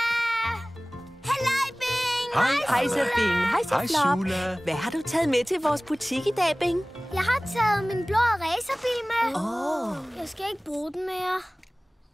Halløj, Bing! Hej, Hej så, Bing. Hej så, Hej, Flop. Sula. Hvad har du taget med til vores butik i dag, Bing? Jeg har taget min blå racerbil med. Oh. Jeg skal ikke bruge den mere.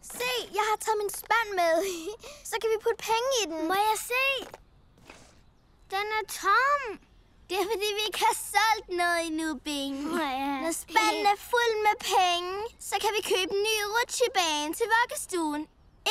Se, jeg har taget min spand med. Så kan vi putte penge i den. Må jeg se? Den er tom. Det er fordi, vi ikke har solgt noget endnu, Bing. Ja. Når spanden er fuld med penge, så kan vi købe en ny rutsjebane til vuggestuen.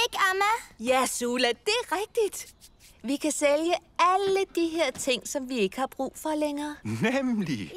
Ikke, Amma? Ja, Sula, det er rigtigt. Vi kan sælge alle de her ting, som vi ikke har brug for længere. Nemlig.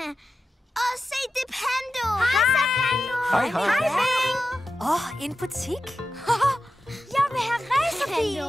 Og se, det er Pando. Hej, så Pando. Hej, hej. Åh, oh, en butik. Jeg vil have racerbil.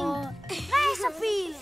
Racerbil.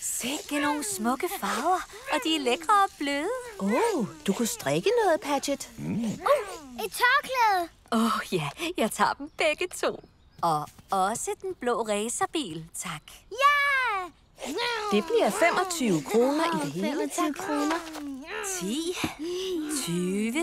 Sikke nogle smukke farver, og de er lækre og bløde. Åh, oh, du kunne strikke noget, Patchet. Et tørklæde. Åh oh, ja, jeg tager dem begge to. Og også den blå racerbil, tak. Ja. Det bliver 25 kroner i det hele, tak. kroner. 10, 20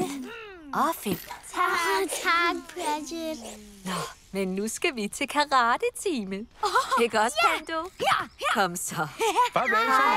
og 5. Tak, tak, Bridget. Nå, men nu skal vi til karate-time. Oh, Ikke også, Pando? Ja, ja. Kom så. Farvel så.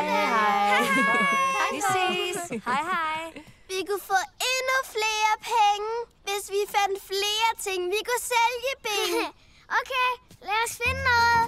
Vi ses. Hej, hej. Vi kunne få endnu flere penge, hvis vi fandt flere ting, vi kunne sælge, Bing. Okay, lad os finde noget.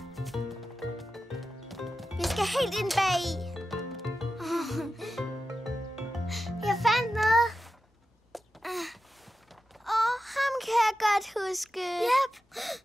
Vi skal helt ind bag i. Jeg fandt noget. Åh, ham kan jeg godt huske. Yep,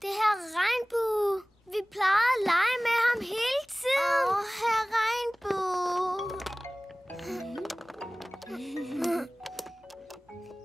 det her regnbue. Vi plejede at lege med ham hele tiden. Åh, her regnbue.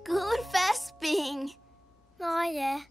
Gud fast, Bing. Nå ja,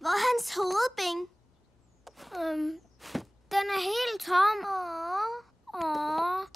Hvor er hans hoved, Bing? um, den er helt tom. Åh. Åh,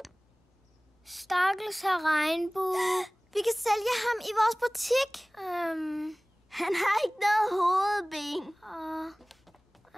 stakkels her regnbue. Vi kan sælge ham i vores butik. Um, Han har ikke noget hoved, Bing. og,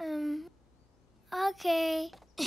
um, okay.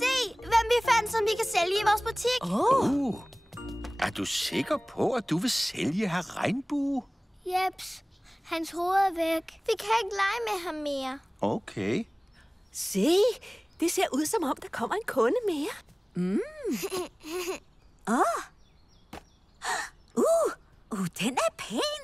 Se, hvem vi fandt, som vi kan sælge i vores butik. Åh, oh, Uh, er du sikker på, at du vil sælge her regnbue? Jeps, hans hoved er væk. Vi kan ikke lege med ham mere. Okay. se. Det ser ud, som om der kommer en kunde mere. Mm. Åh. Uh, uh, den er pæn.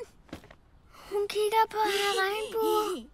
Hun kigger på her regnbue.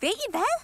Ved I hvad?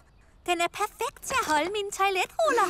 Den er perfekt til at holde mine toiletruller.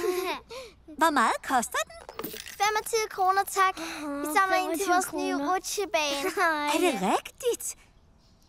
Hvor meget koster den? 25 kroner, tak. Vi samler ind til 25 vores nye kroner. rutsjebane. Er det rigtigt?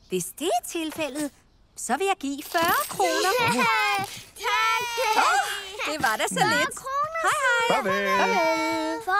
Hvis det er tilfældet, så vil jeg give 40 kroner. tak. Det var da så lidt. Hej, hej. Farvel. Farvel,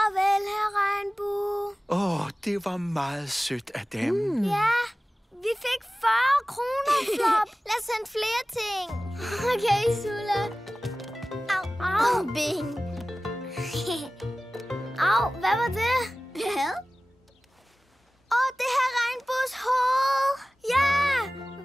det var meget sødt af dem. Mm. Ja, vi fik 40 kroner, Flop. Lad os hente flere ting. Okay, Sula. Au, au, Bing. Au, hvad var det? Hvad? Åh, oh, det her regnbues hoved. Ja,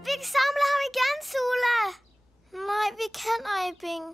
vi kan samle ham igen, Sula. Nej, vi kan ej, Bing.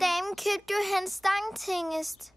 Damen købte jo hans stangtingest.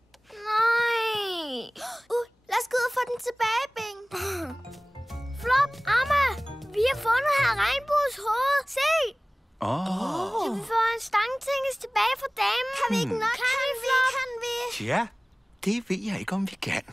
Nej. Uh, lad os gå ud og få den tilbage, Bing. Flop, Amma, vi har fundet her regnbues hoved. Se, Åh, oh. kan vi få en stangtinges tilbage fra damen? Kan vi ikke nok? Kan, Kan vi, vi? Kan vi? ja, det ved jeg ikke, om vi kan.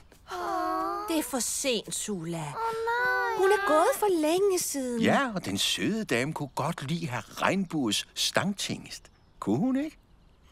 Det er for sent, Sula. Oh, nej. Hun er gået for længe siden. Ja, og den søde dame kunne godt lide her regnbues stangtingest. Kunne hun ikke?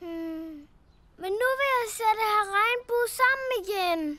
Hmm. Men nu vil jeg sætte her regnbue sammen igen.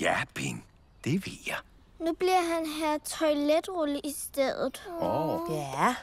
Ja, Ping, det ved jeg. Nu bliver han her toiletrulle i stedet. Åh, oh. Ja,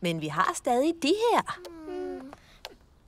men vi har stadig de her.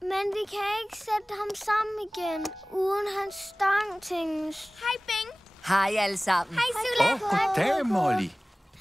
Men vi kan ikke sætte ham sammen igen, uden hans stangtinges. Hej, Bing. Hej alle sammen. Hej, Sula. oh, goddag, Molly.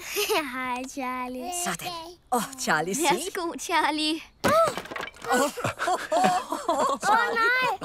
Hej, Charlie. Sådan. Åh, oh, Charlie, se. Værsgo, Charlie. Åh, oh, nej.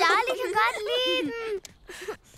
Charlie kan godt lide den.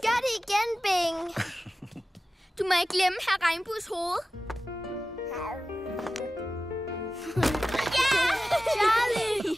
Gør det igen, Bing. Du må ikke glemme her regnbues hoved. Charlie.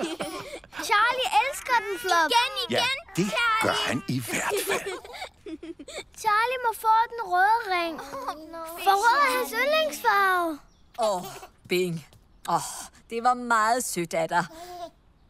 Charlie elsker den, Flop. Igen, igen. Ja, det gør han i hvert fald. Charlie må få den røde ring. For rød er hans yndlingsfarve. Åh, oh, Bing. Åh, oh, det var meget sødt af dig.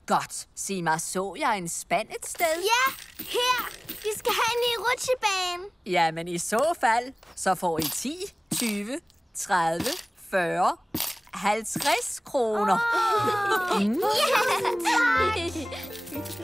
Godt. Sig mig, så jeg en spand et sted? Ja, her. Vi skal have en ny rutsjebane. Jamen i så fald, så får I 10, 20, 30, 40, 50 kroner.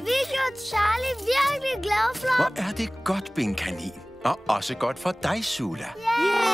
Vi gjorde Charlie virkelig glad, Flop. Hvor er det godt, Bing Kanin. Og også godt for dig, Sula. Hej.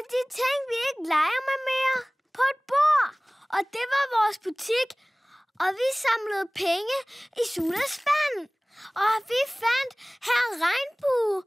Satte de ting, vi ikke leger med mere, på et bord. Og det var vores butik. Og vi samlede penge i Sulas spand. Og vi fandt her regnbue.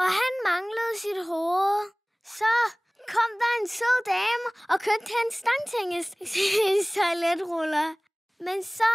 Og han manglede sit hoved. Så kom der en sød dame og købte hans stangtænges toiletruller. Men så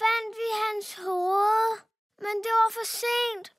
fandt vi hans hoved. Men det var for sent.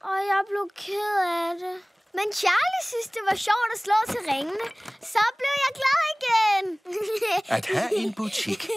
Og jeg blev ked af det. Men Charlie synes, det var sjovt at slå til ringene. Så blev jeg glad igen. At have en butik,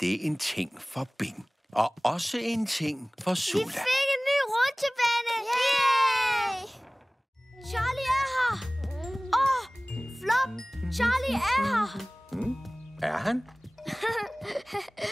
det er en ting for Bing. Og også en ting for Vi Sula. fik en ny rutsjebane. Yay! Charlie er her. Åh, oh, Flop. Charlie er her. Er han?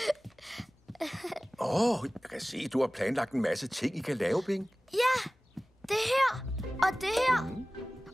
Åh, oh, jeg kan se, du har planlagt en masse ting, I kan lave, Bing. Ja, det her og det her.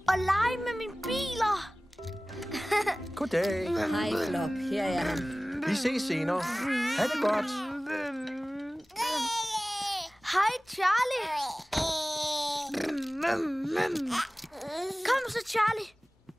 Og lege med mine biler. Goddag. Hej, Flop. Her er han. Vi ses senere. Ha' det godt. Hej, Charlie. Kom så, Charlie.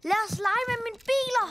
Lad os lege med mine biler.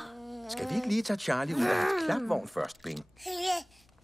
Skal vi ikke lige tage Charlie ud af hans klapvogn først, Bing?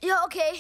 Jo, okay.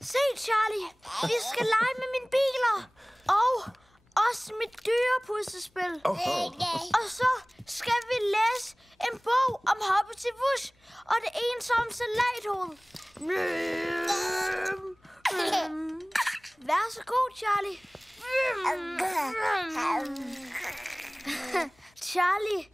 Se, Charlie. Vi skal lege med mine biler. Og også mit dyrepuslespil. Oh, oh. Og så skal vi læse en bog om Hoppe til Wush og det ensomme salathoved. Vær så god, Charlie. Charlie,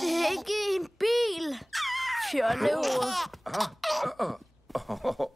det er ikke en bil. Fjollehoved.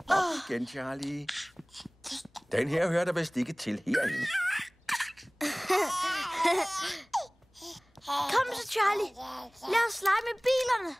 Op igen, Charlie. Den her hører der vist ikke til herinde. Kom så, Charlie. Lad os lege med bilerne.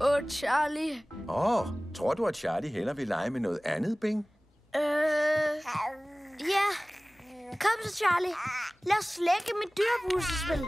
Åh, oh, Charlie. Åh, oh, tror du, at Charlie hellere vil lege med noget andet, Bing? Øh, ja. Kom så, Charlie. Lad os lægge mit dyrepuslespil.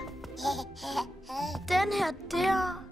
Den her der.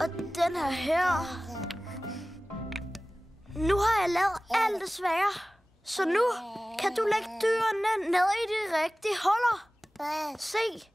Og den her her. Nu har jeg lavet alt det svære. Så nu kan du lægge dyrene ned i de rigtige huller. Se,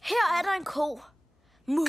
her er der en ko. Mu,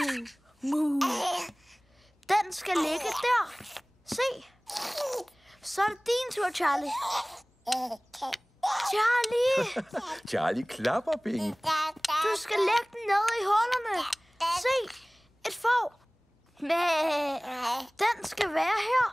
mu. Den skal ligge der. Se. Så er det din tur, Charlie. Charlie, Charlie klapper, Bing. du skal lægge den ned i hullerne. Se, et får. Men den skal være her.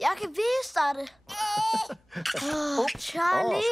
Jeg kan vise dig det. Oh, Charlie,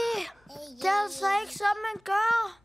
det er altså ikke sådan, man gør.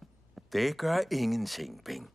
Det gør ingenting, Bing.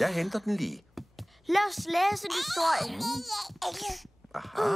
Jeg henter den lige. Lad os læse en historie. Aha,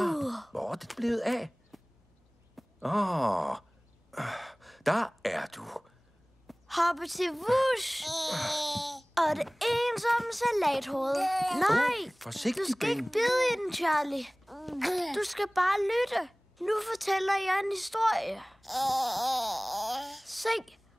hvor er det blevet af? Åh, oh, der er du. Hoppe til Wush. Og det ensomme salathoved. Nej, Forsigtig, du skal ikke bide i den, Charlie. Du skal bare lytte. Nu fortæller jeg en historie. Se,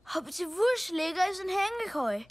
Hoppe til Wush ligger i sin hængekøj.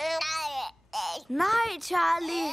Nej, Charlie.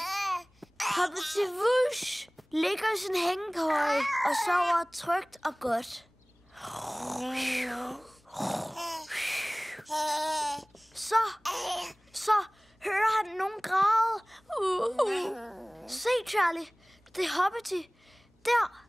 Hoppe til Wush ligger i sin hængekøj og sover trygt og godt. Så, så hører han nogen græde. Uh. Se, Charlie. Det er Hoppety. Der.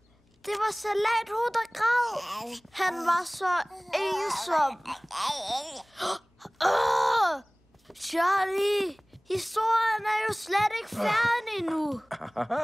Det var Salathoved, der græd. Han var så ensom. Åh! Charlie, historien er jo slet ikke færdig endnu.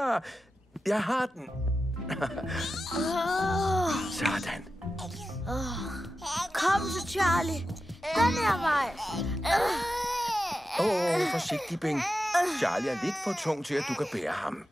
Jeg har den. Sådan. kom så, Charlie. Den her vej. Åh, oh, forsigtig, Bing. Charlie er lidt for tung til, at du kan bære ham.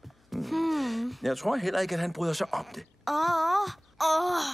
Hmm. Jeg tror heller ikke, at han bryder sig om det. Åh, åh,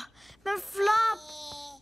men flop.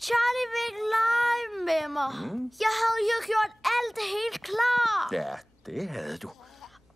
Charlie vil ikke lege med mig. Mm. Jeg havde jo gjort alt helt klar. Ja, det havde du.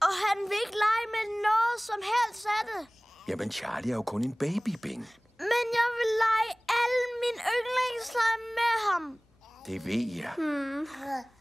Og han vil ikke lege med noget som helst af det. Jamen, Charlie er jo kun en baby, Bing. Men jeg vil lege alle mine yndlingsleje med ham. Det ved jeg. Hmm.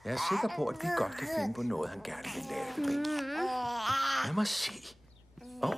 Jeg er sikker på, at vi godt kan finde på noget, han gerne vil lave, Bing. Lad mig se. Oh,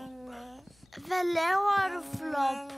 Hvad laver du, Flop?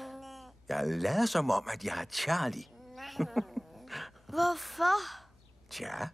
jeg lader som om, at jeg har Charlie. Hvorfor? Tja,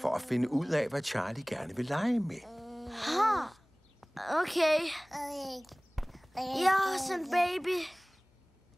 for at finde ud af, hvad Charlie gerne vil lege med. Ha. Okay. Jeg er også en baby.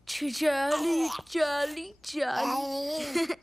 Charlie, Charlie, Charlie.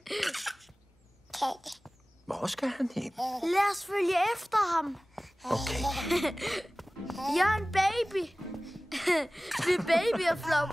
Hvor skal han hen? Lad os følge efter ham. Okay. Jeg er en baby. Vi er babyer, Flop.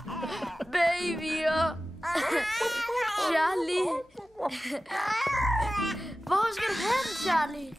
Babyer. Charlie. Hvor skal du hen, Charlie?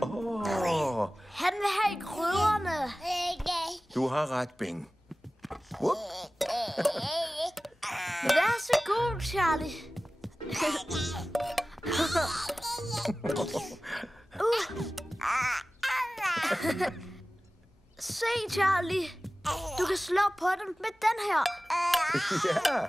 Oh, Han vil have krydderne. du har ret, Bing. Whoop. Vær så god, Charlie. uh. Se, Charlie. Du kan slå på dem med den her. Ja,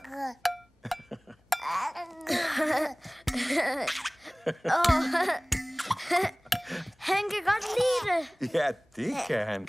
Han kan godt lide det. ja, det kan han.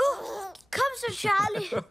Uh, kom så, Charlie.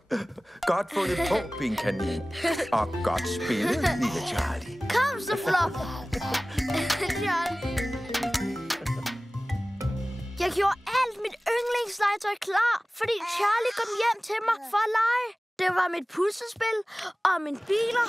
Godt fundet på, Bing Kanin. Og godt spillet, lille Charlie. Kom så, Flop. Charlie. Jeg gjorde mit yndlingslegetøj klar, fordi Charlie kom hjem til mig for at lege. Det var mit puslespil og mine biler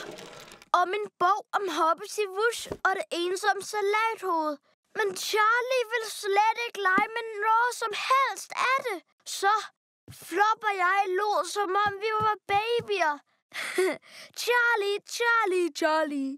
og min bog om Hobbes i Wush og det ensomme salathoved. Men Charlie vil slet ikke lege med noget som helst af det. Så flopper jeg jeg lod, som om vi var babyer. Charlie, Charlie, Charlie.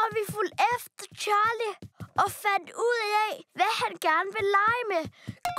Og vi fulgte efter Charlie og fandt ud af, hvad han gerne vil lege med.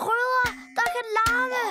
Grøder, der kan larme.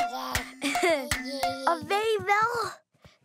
og ved I hvad?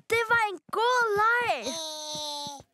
Det var en god leg.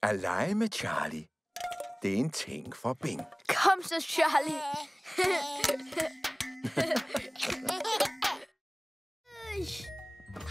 At lege med Charlie, det er en ting for Bing. Kom så, Charlie.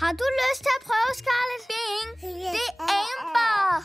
Har du lyst til at prøve, Scarlett? Bing, det er Amber.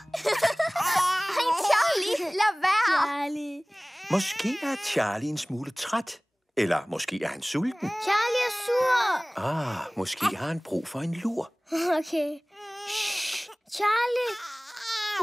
Hej, Charlie, lad være. Charlie. Måske er Charlie en smule træt. Eller måske er han sulten. Charlie er sur. Ah, måske har han brug for en lur. Okay. Shh. Charlie,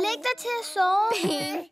læg dig til at sove. Bing.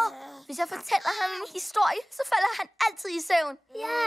Oh, hvis jeg fortæller ham en historie, så falder han altid i søvn. Ja,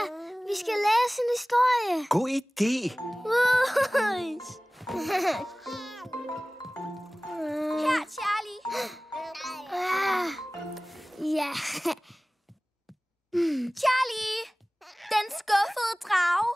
vi skal læse en historie. God idé. Her, Charlie. Ah, Ja. Charlie, den skuffede drage.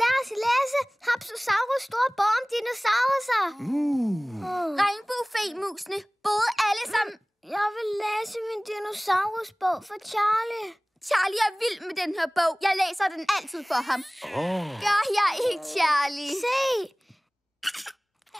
Lad os læse Hapsosaurus store bog om dinosaurer. Mm. Regnbuefemusene boede alle sammen. Jeg vil læse min dinosaurusbog for Charlie. Charlie er vild med den her bog. Jeg læser den altid for ham. Oh. Gør jeg ikke, Charlie? Se!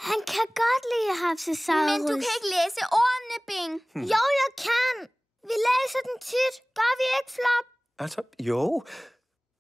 Han kan godt lide Hapsosaurus. Men du kan ikke læse ordene, Bing. Jo, jeg kan. Vi læser den tit. Gør vi ikke, Flop? Altså, jo.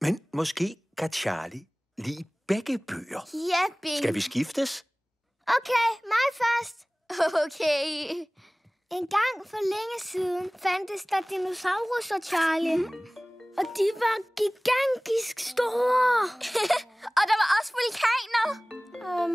Men måske kan Charlie lide begge bøger. Ja, Bing. Skal vi skiftes? Okay, mig først. Okay. En gang for længe siden fandtes der dinosaurer, Charlie. Og de var gigantisk store. Og der var også vulkaner. Um,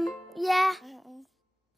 ja.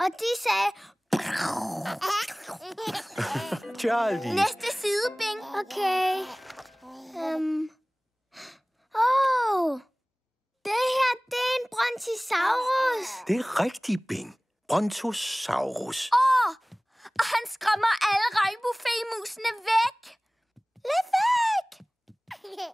Og de sagde, Charlie. Næste side, Bing. okay. Um. Oh, det her, det er en brontosaurus. Det er rigtig, Bing. Brontosaurus. Åh, og han skræmmer alle regnbuefemusene væk. Lad væk.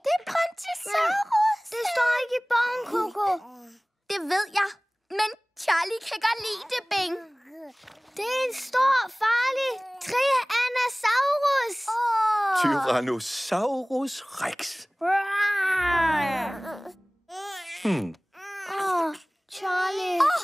Det er Brontosaurus. Det står ikke i bogen, Coco. Det ved jeg. Men Charlie kan godt lide det, Bing. Det er en stor, farlig Tyrannosaurus. Oh. Tyrannosaurus Rex. Hmm. Oh, Charlie. Oh,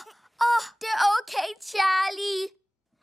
oh, det er okay, Charlie.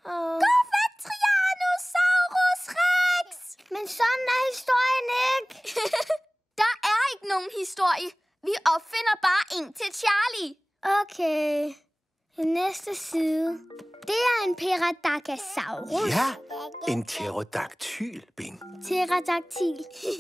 Oh. Gå væk, Tyrannosaurus Rex. Men sådan er historien ikke. Der er ikke nogen historie. Vi opfinder bare en til Charlie. Okay. Næste side. Det er en Pterodactysaurus. Ja, en pterodaktyl, Bing. Pterodactyl.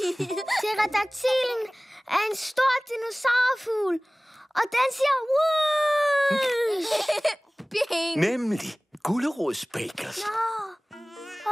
Pterodactylen er en stor dinosaurfugl, og den siger whoosh! Bing. Nemlig gulerodsbakers. Åh,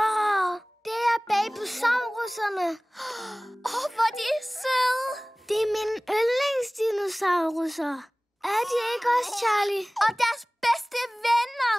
åh, det er babosauruserne. Åh, oh, hvor de er søde. Det er mine yndlingsdinosauruser. Er de ikke også, Charlie? Og deres bedste venner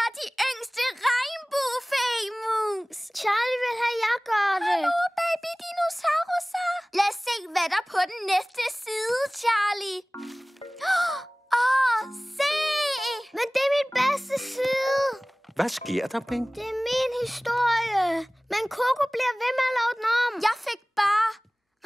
er de yngste regnbuefemus. Charlie vil have, jeg gør det. Hallo, baby dinosauruser. Lad os se, hvad der er på den næste side, Charlie. Åh, oh, se! Men det er min bedste side. Hvad sker der, Bing? Det er min historie. Men Coco bliver ved med at lave den om. Jeg fik bare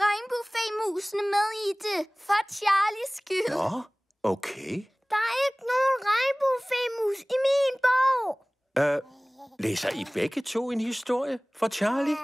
regnbuefemusene med i det, for Charlies skyld. Nå, okay. Der er ikke nogen regnbuefemus i min bog. Øh, læser I begge to en historie for Charlie?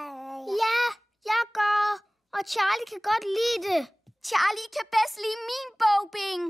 Ja, jeg gør. Og Charlie kan godt lide det. Charlie kan bedst lide min bog, Bing.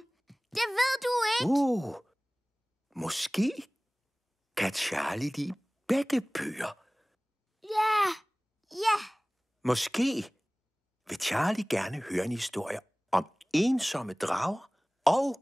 Det ved du ikke. Uh, måske kan Charlie lide begge bøger. Ja, Ja, Måske vil Charlie gerne høre en historie om ensomme drager og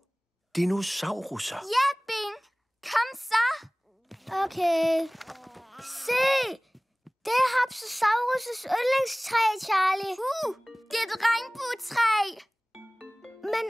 dinosauruser. ja, Bing. Kom så. okay. Se, det er Hapsosaurus' yndlingstræ, Charlie. Uh, det er et regnbuetræ. Men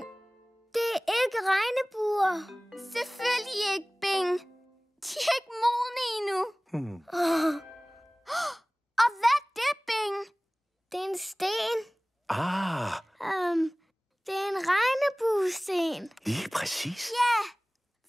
det er ikke regnebuer. Selvfølgelig ikke, Bing. De er ikke modne endnu. Hmm. Oh, Og hvad er det, Bing? det er en sten. Ah, Um, det er en regnebuesten. lige præcis. Ja.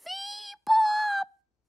Vi bor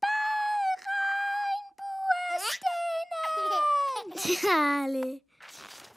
bag regnbuestenen. Charlie.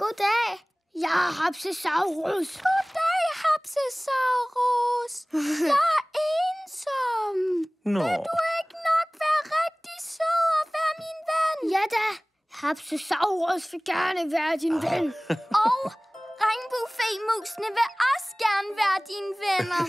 Goddag. Jeg er Hapsosaurus. Goddag, Hapsesaurus. Jeg er ensom. Nå, Du er ikke nok være rigtig sød og være min ven. Ja da. Hapsosaurus vil gerne være din ven. Og regnbuefemusene vil også gerne være dine venner.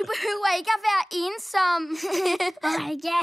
Du behøver ikke at være ensom. Åh ja.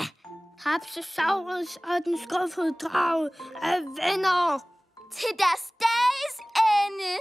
Hapsosaurus og den skuffede drage er venner. Til deres dages ende.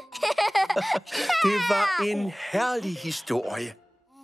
det var en herlig historie.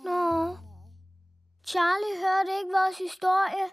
Nå. Charlie hørte ikke vores historie.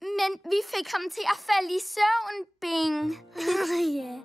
Men vi fik ham til at falde i søvn, Bing. ja.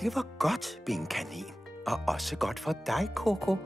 Det var godt, Bing Kanin. Og også godt for dig, Coco.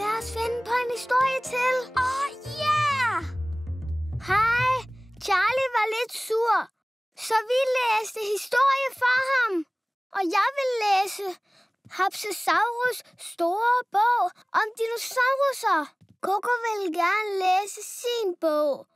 Lad os finde på en historie til. Åh, oh, ja! Hej. Charlie var lidt sur, så vi læste historie for ham. Og jeg vil læse Hapsesaurus store bog om dinosauruser. Coco ville gerne læse sin bog.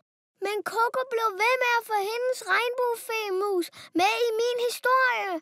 Men Coco blev ved med at få hendes regnbuefemus med i min historie.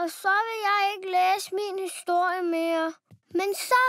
Og så vil jeg ikke læse min historie mere. Men så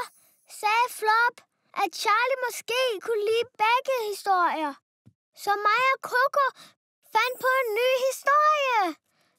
sagde Flop, at Charlie måske kunne lide begge historier. Så mig og Coco fandt på en ny historie.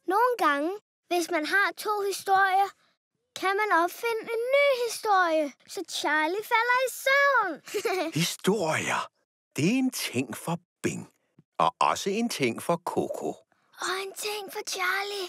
Nogle gange, hvis man har to historier, kan man opfinde en ny historie, så Charlie falder i søvn. Historier, det er en ting for Bing. Og også en ting for Coco. og en ting for Charlie.